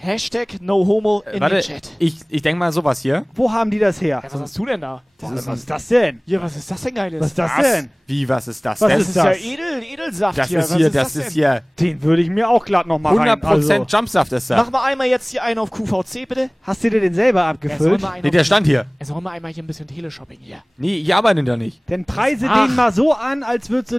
Hashtag No Homo in Warte, den Chat. ich, ich denke mal sowas hier. Wo haben die das her? Ja, was hast du denn da? Das ist, was ist das denn? Ja, was ist das denn Geiles? Was ist das Was? denn? Wie, was ist das Was denn? ist Das das? ist ja Edel, Edelsaft Das hier. ist Was hier, das denn? ist hier. Den würde ich mir auch glatt noch mal 100% rein. Also, Jumpsaft ist Mach da. mal einmal jetzt hier einen auf QVC, bitte. hast du dir den selber Ja, abgefüllt? einen Nee, der stand hier. Ja, sollen wir einmal hier ein bisschen Teleshopping hier. Nee, ich arbeite da nicht. Denn preise Ach. den mal so an, als würdest du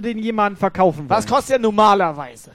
den jemandem verkaufen wollen. Was kostet der normalerweise?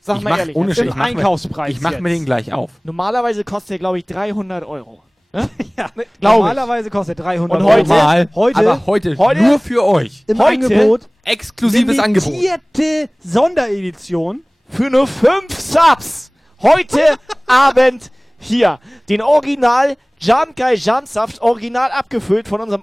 Sag Ich mal mach ehrlich. ohne Im ich mach, mir, Einkaufspreis ich mach mir den gleich auf. Normalerweise kostet der, glaube ich, 300 Euro. Ne? Ja, Ne, glaub ich. normalerweise kostet 300 Und Euro. heute- Normal, heute- aber heute, heute- nur für euch. im heute- Angebot Exklusives Angebot. limitierte Sonderedition. Für nur 5 Subs. Heute Abend hier. Den Original Jump Guy Jumpsaft, original abgefüllt von unserem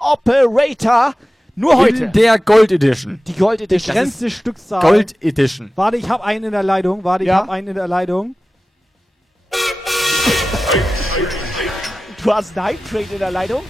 Operator. Nur heute. In der Gold Edition. die Gold Edition. Begrenzte Stückzahl. Gold Edition. Warte, ich habe einen in der Leitung. Warte, ich Ja. habe einen in der Leitung. Du hast einen Hype Train in der Leitung?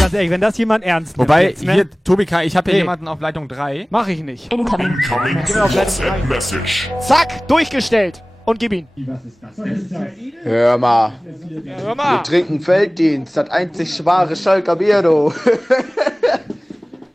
Ganz ehrlich, wenn das jemand ernst nimmt. Wobei, jetzt, ne? hier, Tobi ich habe hier Nee. jemanden auf Leitung 3. Mach ich nicht. Incoming WhatsApp Message. Zack, durchgestellt. Und gib ihn. Hör mal. Ja, hör Wir mal. trinken Felddienst. Das einzig wahre Schalker Bier, du.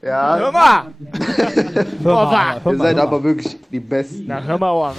Hör ja. mal. Hör mal, hör Ihr mal, seid hör aber mal. wirklich die Besten. Na, hör mal, oh, wa.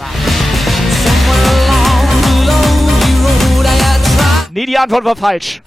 Nee, die Antwort war falsch.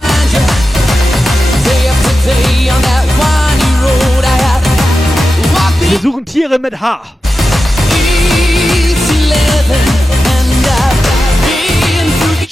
Wir suchen Tiere mit H.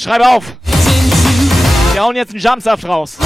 Schreib auf. Wir hauen jetzt einen Jumpsaft raus.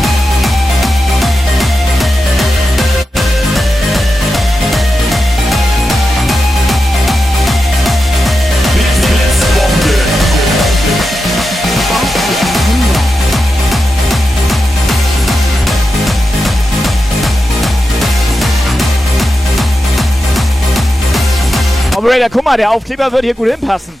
Operator, guck mal, der Aufkleber wird hier gut hinpassen.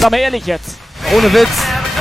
Sag mal ehrlich jetzt. Ohne Witz.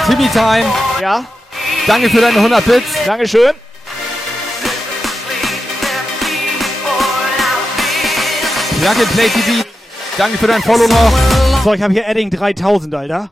Timmy Time. Ja? Danke für deine 100 Bits. Dankeschön. And Play TV. Danke für dein Follow noch. So, ich habe hier Edding 3000, Alter.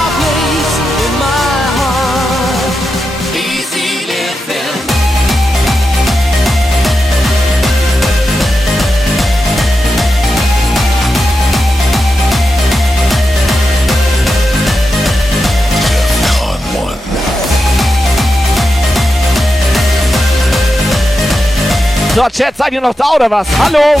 So, Chat, seid ihr noch da oder was? Hallo?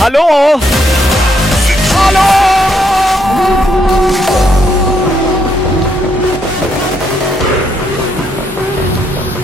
Hallo!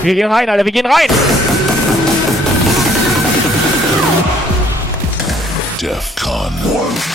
Wir gehen rein, Alter, wir gehen rein! DEFCON 1.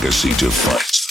Legacy defies.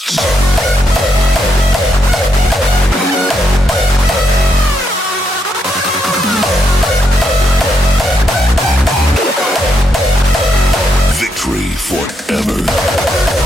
Victory forever.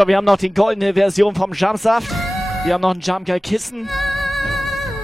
So, wir haben noch die goldene Version vom Jumpsaft. Wir haben noch ein Jumpgeil Kissen.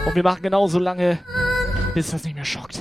Und wir machen genauso lange, bis das nicht mehr schockt.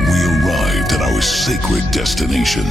We arrived at our sacred destination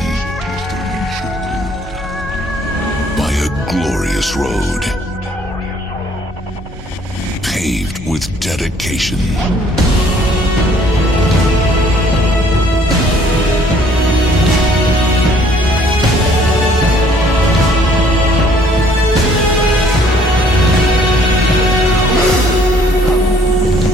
by a glorious road paved with dedication.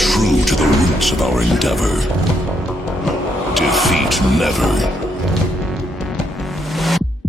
True to the roots of our endeavor. Defeat never.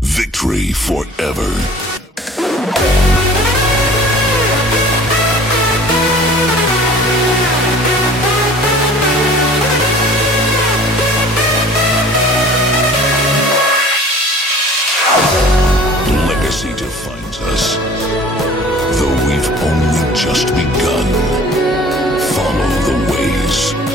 Victory forever.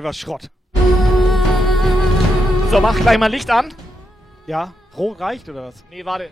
Gleich was Schrott. So, mach gleich mal Licht an. Ja, rot reicht oder was? Nee, warte.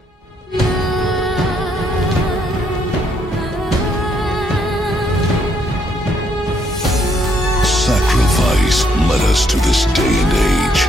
Sacrifice led us to this day and age.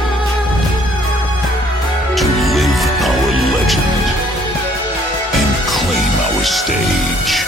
To live our legend and claim our stage.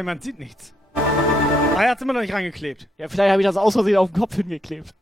Geil, man sieht nichts. Ah, er hat's immer noch nicht reingeklebt. Ja, vielleicht habe ich das aus Versehen auf den Kopf hingeklebt.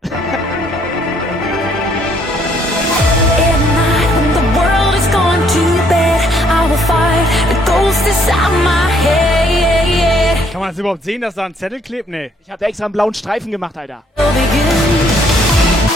Kann man das überhaupt sehen, dass da ein Zettel klebt? Nee. Ich habe extra einen blauen Streifen gemacht, Alter.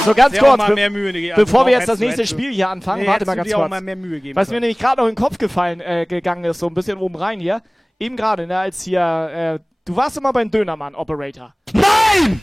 So ganz auch kurz, be mehr Mühe. Also bevor wir jetzt das nächste Spiel hier anfangen, Nee, warte mal ganz dir auch kurz. mal mehr Mühe geben Was mir nämlich gerade noch in den Kopf gefallen äh, gegangen ist, so ein bisschen oben rein hier, eben gerade, ne, als hier, äh, du warst immer beim Dönermann Operator. Nein!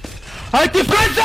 Halt die Fresse!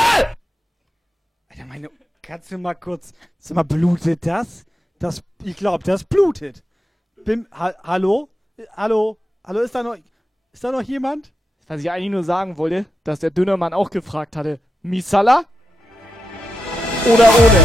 Alter, meine, kannst du mal kurz, sag mal, blutet das? Das, ich glaube, das blutet. Bim, ha, hallo? Hallo? Hallo, ist da noch, ist da noch jemand? Was ich eigentlich nur sagen wollte, dass der Dünnermann auch gefragt hatte, Misala oder ohne?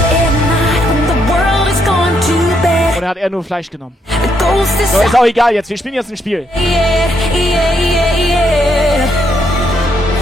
Oder hat er nur Fleisch genommen? So, ist auch egal jetzt, wir spielen jetzt ein Spiel. Yeah, yeah, yeah, yeah.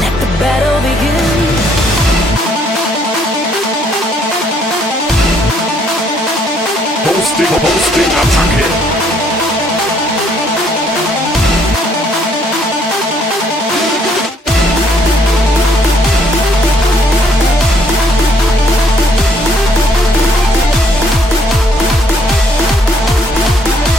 Let the battle begin. Hosting, Hosting, Attacke.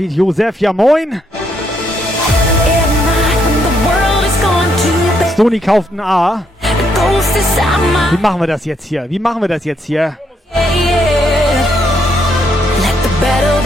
David Josef, ja moin. Stony kauft ein A. Wie machen wir das jetzt hier? Wie machen wir das jetzt hier? Battle begin.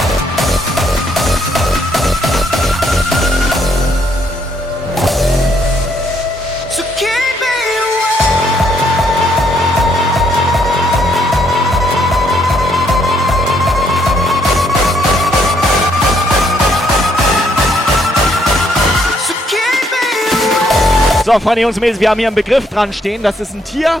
Freunde, Jungs und Mädels, wir haben hier einen Begriff dran stehen. Das ist ein Tier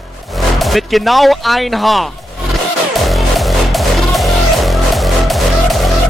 mit genau ein Haar.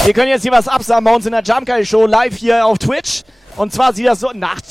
Wir können jetzt hier was absagen bei uns in der Jump Guy Show live hier auf Twitch. Und zwar sieht das so nach.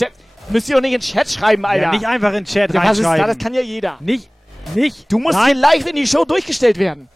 Müsst ihr doch nicht in den Chat schreiben, Alter. Ja, nicht einfach in den Chat Ja, was ist da? reinschreiben. Das kann ja jeder. Nicht, nicht. Du musst Nein. hier live in die Show durchgestellt werden.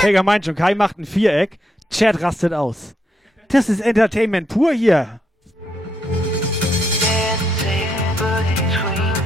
Helga meint schon, Kai macht ein Viereck, Chat rastet aus. Das ist Entertainment pur hier.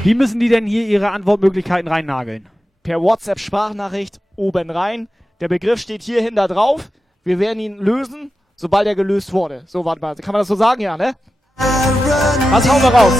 Wie müssen die denn hier ihre Antwortmöglichkeiten reinnageln? Per WhatsApp-Sprachnachricht oben rein. Der Begriff steht hierhin da drauf. Wir werden ihn lösen, sobald er gelöst wurde. So, warte mal. Kann man das so sagen, ja, ne? Was hauen wir raus?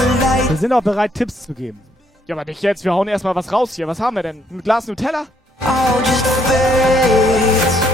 Wir sind auch bereit, Tipps zu geben. Ja, aber nicht jetzt. Wir hauen erstmal was raus hier. Was haben wir denn? Ein Glas Nutella? Awake, awake, awake,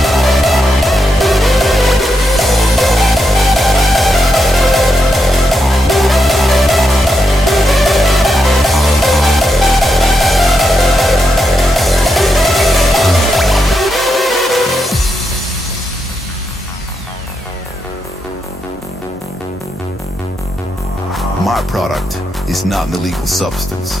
not an illegal substance.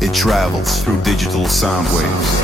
It travels through digital sound waves.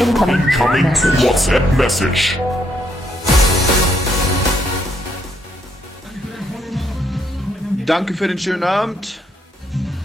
Incoming WhatsApp message. Danke für den schönen Abend.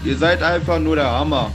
Ihr seid einfach nur der Hammer.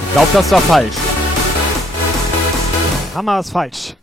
Ich glaube, das war falsch. Hammer ist falsch.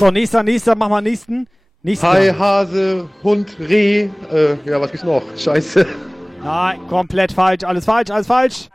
So, nächster, nächster, mach mal nächsten. Nächsten. Hai, Hase, Hund, Reh. Äh, ja, was gibt's noch? Scheiße. Nein, komplett falsch. Alles falsch, alles falsch.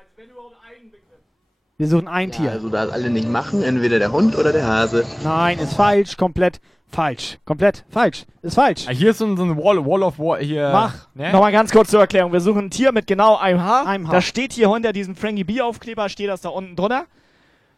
Wir suchen ein Tier. Also da alle nicht machen, entweder der Hund oder der Hase. Nein, ist falsch. Komplett falsch. Komplett falsch. Ist falsch. Ah, Hier ist so ein, so ein Wall, Wall of War hier. Mach. Ne? Nochmal ganz kurz zur Erklärung. Wir suchen ein Tier mit genau einem Haar. Einem Haar. Da steht hier hinter diesem Frankie B Aufkleber, steht das da unten drunter.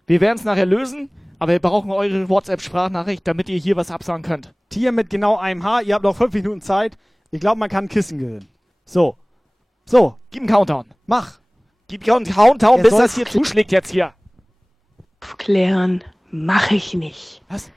Wir werden es nachher lösen, aber wir brauchen eure WhatsApp-Sprachnachricht, damit ihr hier was absagen könnt. Tier mit genau einem Haar. Ihr habt noch fünf Minuten Zeit. Ich glaube, man kann Kissen gewinnen. So. So. Gib einen Countdown. Mach. Gib einen Countdown, Er bis das hier zuschlägt jetzt hier. Aufklären mache ich nicht. Was?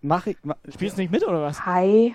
Mach ich. Ma Spielst du nicht mit oder was? Hai,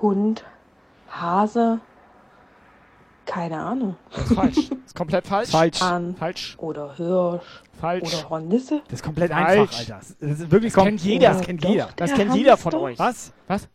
Hund, Hase, keine Ahnung. Das ist falsch. Das ist komplett falsch. Falsch. Hahn Falsch. oder Hirsch Falsch. oder Hornisse. Das ist komplett Falsch. einfach, Alter. Das ist wirklich Das kennt jeder. Das kennt jeder. Das kennt jeder von euch. Was? Was?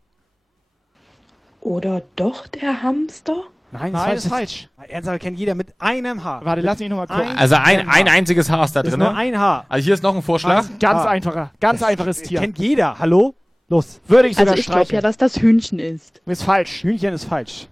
Oder doch der Hamster? Nein, Nein, ist falsch. Ernsthaft kennt jeder mit einem Haar. Warte, lass mich nochmal gucken. Also ein, ein einziges Haar ist da Ist drin. nur ein Haar. Also hier ist noch ein Vorschlag. Ganz Ah. einfacher. Ganz einfaches Tier. Kennt jeder. Hallo? Los. Würde ich sogar Also ich glaube ja, dass das Hühnchen ist. Ist falsch. Hühnchen ist falsch.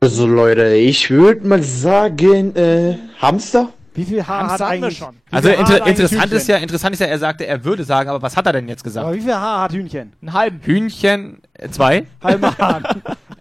Also Leute, ich würde mal sagen, äh, Hamster? Wie viel Haar Hamster hat hatten wir eigentlich? schon. Also Haar inter hat interessant ist ja, interessant ist ja, er sagte, er würde sagen, aber was hat er denn jetzt gesagt? Aber wie viel Haar hat Hühnchen? Einen halben. Hühnchen, äh, zwei? Halben Hahn.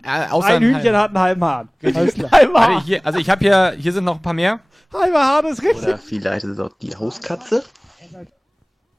Äh, ein Hühnchen halben. hat einen halben Hahn. Alles klar. Haar. hier, also ich habe hier, hier sind noch ein paar mehr. Halber Hahn ist richtig. Oder vielleicht ist es auch die Hauskatze.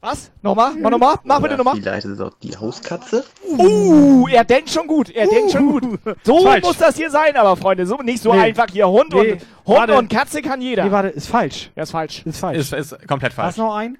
Was? Nochmal? Mach nochmal? Mach bitte nochmal. vielleicht ist es auch die Hauskatze. Uh, er denkt schon gut. Er denkt schon gut. So Falsch. muss das hier sein, aber Freunde. So nicht so Nee. einfach hier. Hund Nee. und Hund Warte. und Katze kann jeder. Nee, warte, ist falsch. Ja, ist falsch. Ist falsch. Ist, ist komplett falsch. Hast du noch einen?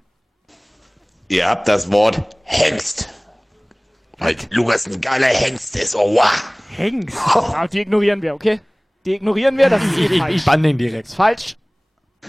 Ihr habt das Wort Hengst. Weil Lukas ein geiler Hengst ist, oh wow. Hengst. Ja, die ignorieren wir, okay? Die ignorieren wir, das ist eh Ich, ich, falsch. ich bann den direkt. ist falsch.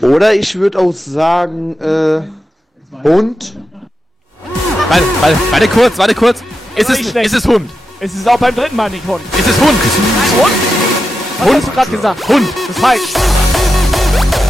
Oder ich würde auch sagen, äh, Hund? Warte, warte, warte kurz, warte kurz. Ist es, ist es Hund? Es ist auch beim dritten Mal nicht Hund. Ist es Hund? Hund? Was hast du gerade gesagt? Hund. Das ist falsch.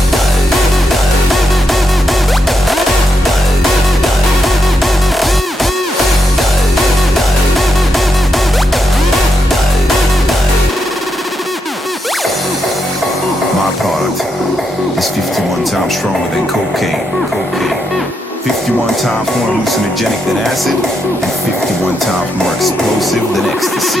Times stronger than cocaine. Cocaine. 51 times more hallucinogenic than acid, and 51 times more explosive than ecstasy.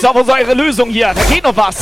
So, wo ist eure Lösung hier? Da geht noch was.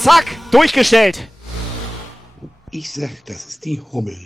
Zack, durchgestellt. Ich sag, das ist die Hummel.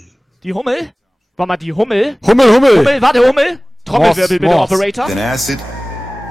Die Hummel? War mal die Hummel? Hummel, Hummel. Hummel, warte, Hummel. Trommelwirbel bitte. Operator. Than acid,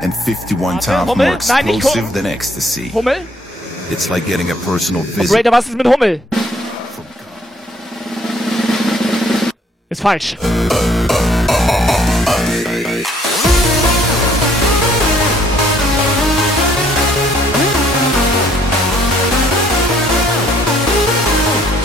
and 51 times Hummel? more Nein, nicht explosive than ecstasy. Hummel? It's like getting a personal visit. Operator, was ist mit Hummel? Ist falsch.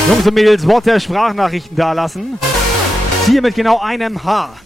Jungs und Mädels, WhatsApp-Sprachnachrichten dalassen. Tier mit genau einem Haar.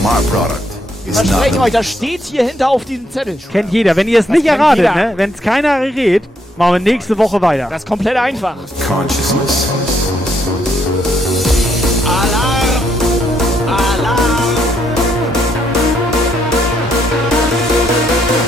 My product is not Versprechen euch, das steht hier hinter auf diesem Zettel. Kennt jeder. Wenn ihr es Das nicht erratet, jeder. ne? wenn es keiner rät, machen wir nächste Woche weiter. Das ist komplett einfach. consciousness.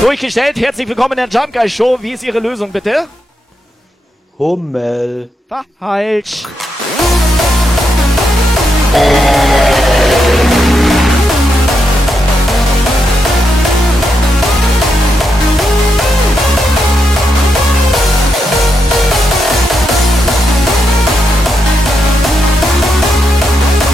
Durchgestellt, herzlich willkommen in der Jump Guy Show. Wie ist Ihre Lösung bitte? Hummel. Falsch.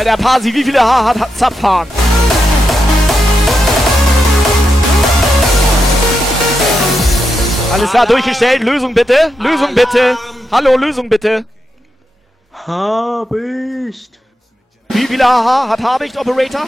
Alter Pasi, wie viele Haar hat, hat Zapfhahn? Alles klar, durchgestellt. Lösung bitte. Lösung bitte. Hallo, Lösung bitte. Habicht. Wie viele Haar hat Habicht, Operator?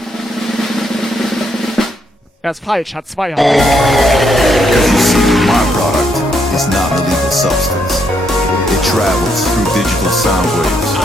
Er ist falsch, hat zwei Haar. My product is not a legal substance. It travels through digital sound waves,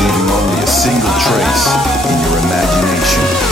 leaving only a single trace in your imagination.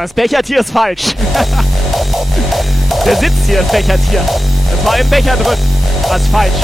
Das Bechertier ist falsch. Der sitzt hier, das Bechertier. Das war im Becher drin. Das ist falsch.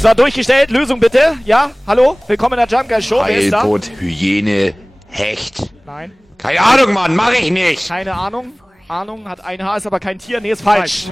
So, durchgestellt. Lösung bitte. Ja, hallo? Willkommen in der Jump Guy Show. Wer ist da? Heilbutt, Hyäne, Hecht. Nein. Keine Ahnung, Mann, mach ich nicht. Keine Ahnung. Ahnung, hat ein Haar, ist aber kein Tier. Nee, ist falsch.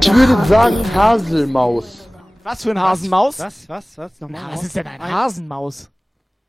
Ich würde sagen Haselmaus. Was für ein Hasenmaus? Was, was, was? Nochmal. Was ist denn ein Hasenmaus?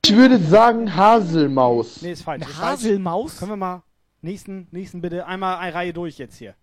Ich würde sagen Haselmaus. Nee, ist falsch. Eine ist falsch. Haselmaus? Können wir mal. Nächsten, nächsten bitte. Einmal eine Reihe durch jetzt hier.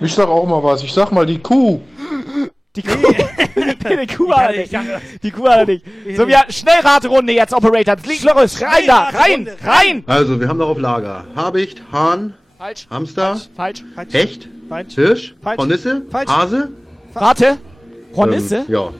Ich sag auch mal was. Ich sag mal die Kuh. Die Kuh. die Kuh hat er nicht. Die Kuh hat er nicht. So, wir Schnellraterunde jetzt, Operator. Los. Rein da. Rein. Rein. Also, wir haben noch auf Lager Habicht, Hahn, Falsch. Hamster, Falsch. Hecht, Falsch. Hirsch, Falsch. Hornisse, Falsch. Hase. Warte. Hornisse? Ähm, ja.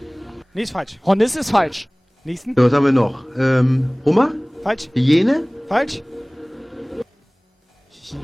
Nee, ist falsch. Hornisse ist falsch. Nächsten. So, was haben wir noch? Ähm, Hummer, Falsch. Hyäne, Falsch.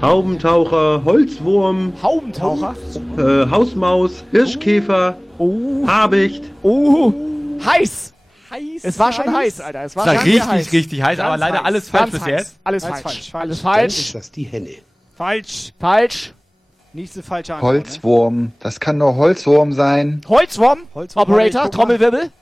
Haubentaucher, Holzwurm, Haubentaucher. äh, Hausmaus, Hirschkäfer, Habicht. Oh. Heiß. Heiß. Es war schon heiß, Alter. Es war Das war richtig, heiß. richtig heiß, aber Ganz leider heiß. alles falsch bis heiß. jetzt. Alles Alles falsch. falsch. Alles Dann falsch. ist das die Henne. Falsch. Falsch. Nächste falsche Antwort. Ne? Holzwurm. Das kann nur Holzwurm sein. Holzwurm. Holzwurm, Operator. Trommelwirbel.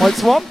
Holzwurm.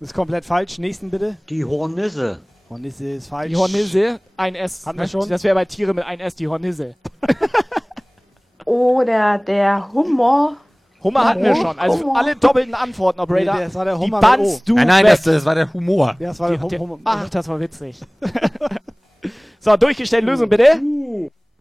Das ist komplett falsch. Nächsten bitte. Die Hornisse. Hornisse ist falsch. Die Hornisse. Ein S. Hatten wir schon? Das wäre bei Tiere mit ein S, die Hornisse. Oder der Hummer. Hummer hatten wir Hummer. schon. Also Hummer. alle doppelten Antworten, Operator. Nee, das war der die Hummer mit bannst du Nein, nein, das, das war der Humor. Ja, das war Die- der der- Hum- Hum- Ach, das war witzig. so, durchgestellt. Lösung bitte.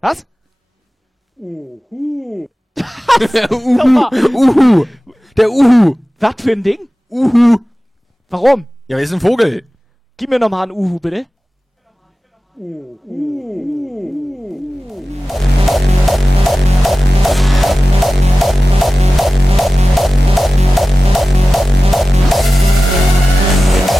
Was? Uhu. Uhu. Der Uhu. Was für ein Ding? Uhu. Warum? Ja, ist ein Vogel. Gib mir nochmal einen Uhu, bitte.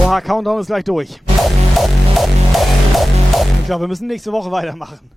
Oha, Countdown ist gleich durch. Ich glaube, wir müssen nächste Woche weitermachen.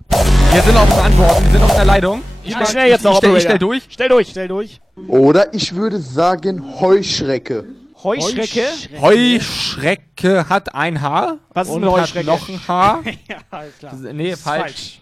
Wir sind auf den Antworten, wir sind auf der Leitung. Ich bin schnell jetzt noch, ich, stell, ich stell durch. Stell durch. Stell durch. Oder ich würde sagen Heuschrecke. Heuschrecke. Heuschrecke hat ein Haar. Was ist und eine hat Heuschrecke? noch ein Haar. ja, alles klar. Nee, ist falsch.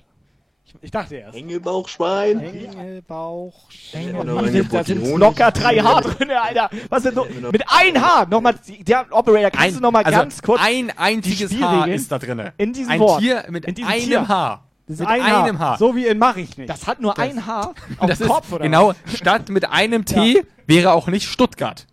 Ich, dachte erst. Hängebauchschwein. Hängebauch. Da sind locker drei Haar drin, Alter. Was denn so? Mit ein Haar. Nochmal, der Operator, kannst du nochmal also ganz kurz ein einziges Haar ist da drin. in diesem ein Wort. Tier mit In diesem einem Tier. Haar. Das mit ein einem Haar. Haar. So wie in Mach ich nicht. Das hat nur ein Haar auf das dem ist, Kopf, oder Genau, statt mit einem T wäre auch nicht Stuttgart.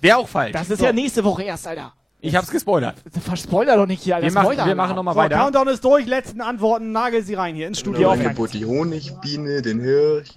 Wäre auch falsch. Das ist So. ja nächste Woche erst, Alter. Ich hab's gespoilert. Verspoiler doch nicht hier, Alter. Wir machen, Spoiler, wir machen nochmal So, weiter. Countdown ist durch. Letzten Antworten. Nagel sie rein hier ins Studio. Angebot die Honigbiene, den Hirsch,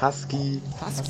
Husky,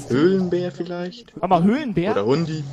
Höhlenbär vielleicht. Warte mal, Höhlenbär? Oder Hundi.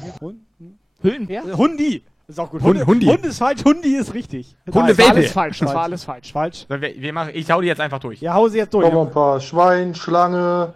Höhlenbär? Hundi. Ist auch gut. Hund- Hunde- Hundi. Hund ist falsch. Hundi ist richtig. Hunde Das war Welpe. alles falsch. Das war alles falsch. Falsch. So, wir, wir machen, ich hau die jetzt einfach durch. Ja, hau sie jetzt durch. Haben wir ein paar Schwein, Schlange,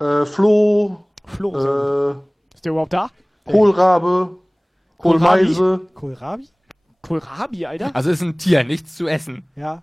äh, Floh, Flo. äh, Ist der überhaupt da? Kohlrabe, Kohlmeise. Kohlrabi? Kohlrabi, Alter. Also ist ein Tier, nichts zu essen. Ja.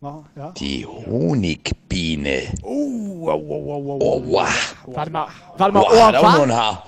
Ja. Die Honigbiene. Oh, wow, wow, wow, wow. Oh, wow. Warte mal. Warte mal, Boah, hat auch nur Ohr ein Haar.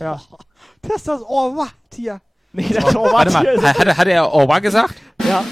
Ja. Das ist das Ohrwa-Tier. Nee, das Warte mal, Ohrwatier ist. hat, hat, er Orwa gesagt? Ja.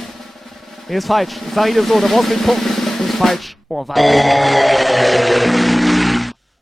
Nee, ist falsch. Das sag ich dir so, da brauchst du nicht gucken. Das ist falsch. Oh, warte.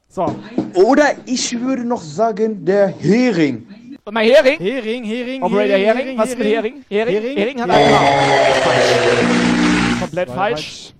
So. Oder ich würde noch sagen, der Hering. Mal Hering? Hering, Hering, Operator Hering, Hering. Was ist mit Hering? Hering? Hering? Hering hat. Falsch. Komplett falsch.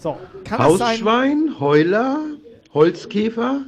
So. Kann es sein? Hausschwein, Heuler, Holzkäfer,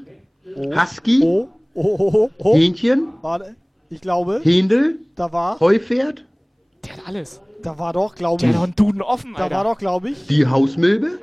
Husky, Oh, oh, oh, oh. Hähnchen, Warte, ich glaube, Händel, da war, Heupferd, Der hat alles. da war doch, glaube Der ich, hat doch einen Duden offen, da Alter. war doch, glaube ich, die Hausmilbe,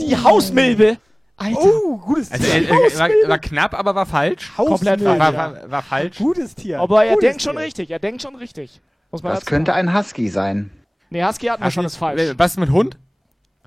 Die Hausmilbe. Alter. oh, gutes Also, Tier. äh, äh, war, war knapp, aber war falsch. Komplett. War, falsch. war, war falsch. Gutes Tier. Aber er Gutes denkt schon Tier. richtig. Er denkt schon richtig. Muss man Das könnte ein Husky sein. Nee, Husky hatten wir schon, ist falsch. Was mit Hund?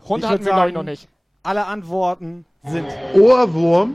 Hund Ich hatten wir, glaube ich, noch nicht. Alle Antworten sind Ohrwurm,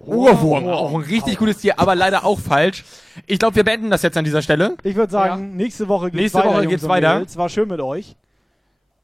Urwurm, auch ein richtig gutes Tier, aber leider auch falsch. Ich glaube, wir beenden das jetzt an dieser Stelle. Ich würde sagen, nächste Woche geht's Nächste weiter. Woche Jungs geht's weiter. Mädels. War schön mit euch.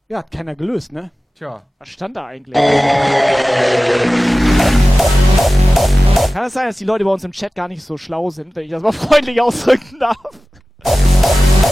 Ja, hat keiner gelöst, ne? Tja. Was stand da eigentlich? Kann es sein, dass die Leute bei uns im Chat gar nicht so schlau sind, wenn ich das mal freundlich ausdrücken darf?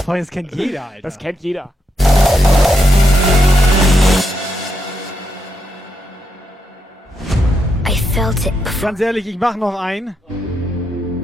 Das kennt jeder, Alter. Das kennt jeder. I felt it Ganz ehrlich, ich mache noch einen.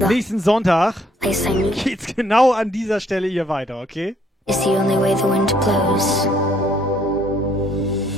Nächsten Sonntag geht's genau an dieser Stelle hier weiter, okay? is the only way the wind blows.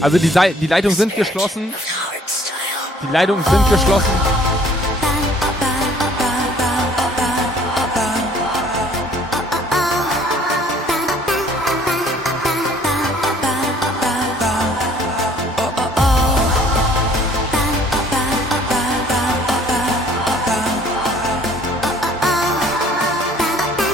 Also die, die Leitungen sind geschlossen. Die Leitungen sind geschlossen.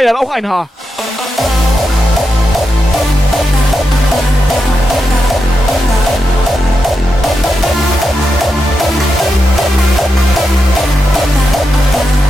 It. Hardstyle hat auch ein Haar.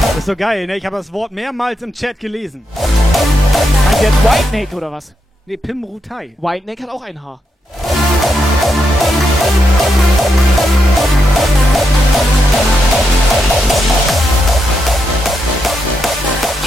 Das ist so geil, ne? Ich habe das Wort mehrmals im Chat gelesen. Meint jetzt White Neck oder was? Ne, Pim Rutai. White Neck hat auch ein Haar.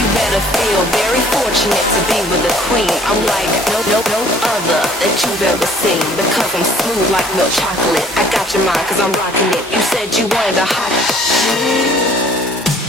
You better feel very fortunate to be with a queen. I'm like no, no, no other that you've ever seen. Because I'm smooth like milk chocolate. I got your mind cause I'm rocking it. You said you wanted a hot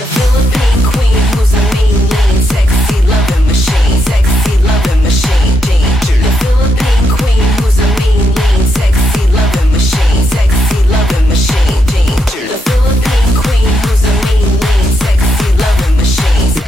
The Philippine queen who's a mean, lean, sexy, loving machine. Sexy, loving machine.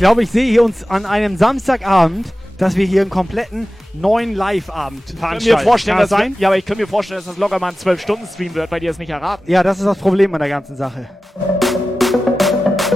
Glaube, ich sehe hier uns an einem Samstagabend, dass wir hier einen kompletten neuen Live-Abend veranstalten. mir vorstellen, Kann dass das sein? Ja, aber ich könnte mir vorstellen, dass das locker mal ein 12-Stunden-Stream wird, weil die es nicht erraten. Ja, das ist das Problem an der ganzen Sache.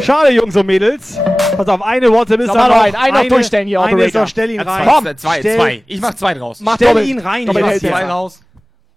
Schade, Jungs und Mädels. Pass auf, eine WhatsApp ist da noch. rein, einen noch eine, durchstellen hier, Eine ist Operator. noch, stell ihn Ja, rein. zwei, Komm, zwei, stell, zwei. Ich mach zwei draus. Mach Stell doppelt- ihn rein, doppelt ich zwei raus.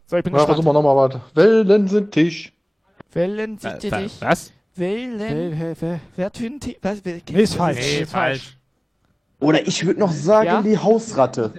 So, ich bin Ja, gespannt. versuchen wir nochmal was. Wellen sind Tisch. Wellen wa- dich. Was? Wellen. Wer- wer- was? Nee, ist falsch. Nee, falsch. Oder ich würde noch sagen, Ja? die Hausratte.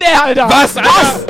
Der, Alter! Was, Alter? Was?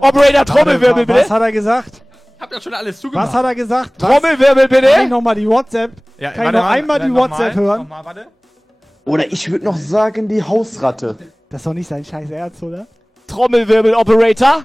Operator, Trommelwirbel, Was bitte! hat er gesagt? Hab das schon alles zugemacht. Was hat er gesagt? Was? Trommelwirbel, Kann ich bitte! nochmal die WhatsApp? Ja, Kann ich noch warte, einmal die WhatsApp hören? Nochmal, warte. Oder ich würde noch sagen, die Hausratte. Das ist doch nicht sein scheiß Ernst, oder? Trommelwirbel, Operator!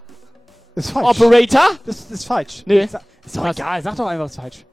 Ist falsch. Operator? Das ist falsch. Nee. Ist doch egal, sag doch einfach, es ist falsch.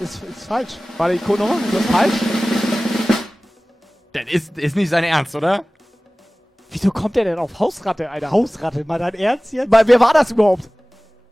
Ist, ist falsch. Warte, ich guck nochmal. Das ist falsch? Das ist, ist nicht sein Ernst, oder? Wieso kommt der denn auf Hausratte, Alter? Hausratte, mal dein Ernst jetzt? Weil, wer war das überhaupt?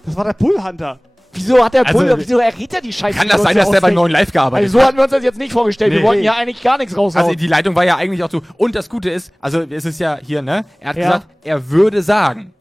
Das war der Bullhunter. Wieso hat der Also, Bull, wieso errät er die Scheiße? Kann die das wir sein, dass der bei neuen Live gearbeitet Also so hat? hatten wir uns das jetzt nicht vorgestellt. Wir Nee. wollten ja eigentlich gar nichts raushauen. Also die Leitung war ja eigentlich auch so. Und das Gute ist, also es ist ja hier, ne? Er hat Ja. gesagt, er würde sagen.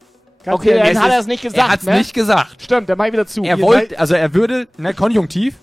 Ganz Okay, dann hat er es nicht gesagt. Er hat's ne? nicht gesagt. Stimmt, dann mach ich wieder zu. Er wollte, also er würde, ne, Konjunktiv.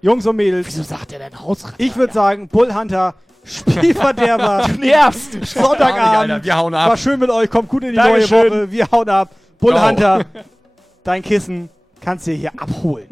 Jungs und Mädels. Wieso sagt er denn Hausrat? Ich würde sagen, Bullhunter, Spielverderber. Du nervst. Sonntagabend. wir hauen ab. War schön mit euch. Kommt gut in die Dankeschön. neue Woche. Wir hauen ab. Bullhunter, dein Kissen kannst du hier abholen.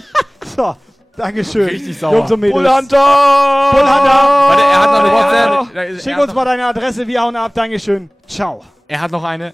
so, Dankeschön. Richtig sauer. Jungs und Mädels. Bullhunter! Bullhunter. Warte, er hat noch eine WhatsApp. Schick uns mal deine Adresse. Wir hauen ab. Dankeschön. Ciao. Er hat noch eine.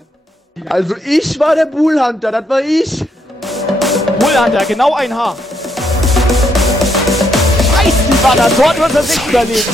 Also ich war der Bullhunter, das war ich. Bullhunter, genau ein Haar. Scheiß die Baller, so hatten wir uns das nicht überlegt.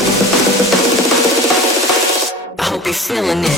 I hope you're feeling this.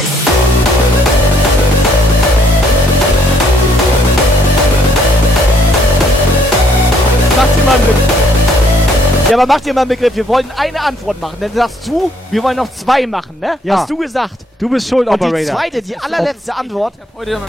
Macht dir mal einen Begriff. Ja, aber mach dir mal einen Begriff. Wir wollten eine Antwort machen. Dann sagst du, wir wollen noch zwei machen, ne? Ja. Hast du gesagt. Du bist schuld, Und die Operator. zweite, die allerletzte Antwort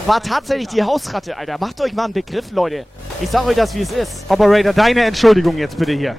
war tatsächlich die Hausratte, Alter. Macht euch mal einen Begriff, Leute. Ich sag euch das, wie es ist. Operator, deine Entschuldigung jetzt bitte hier.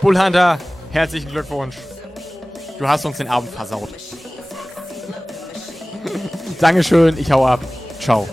Bullhunter, herzlichen Glückwunsch. Du hast uns den Abend versaut. Dankeschön, ich hau ab. Ciao.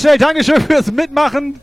Schnell, Dankeschön fürs Mitmachen.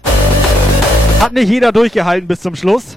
Hat nicht jeder durchgehalten bis zum Schluss.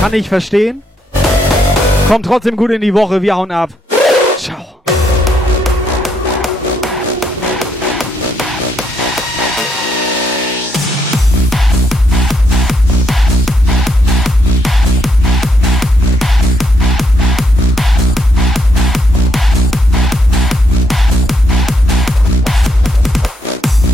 Kann ich verstehen. Kommt trotzdem gut in die Woche. Wir hauen ab. Ciao.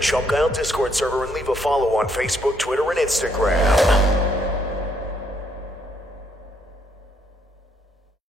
Chump Guile Discord server and leave a follow on Facebook, Twitter, and Instagram.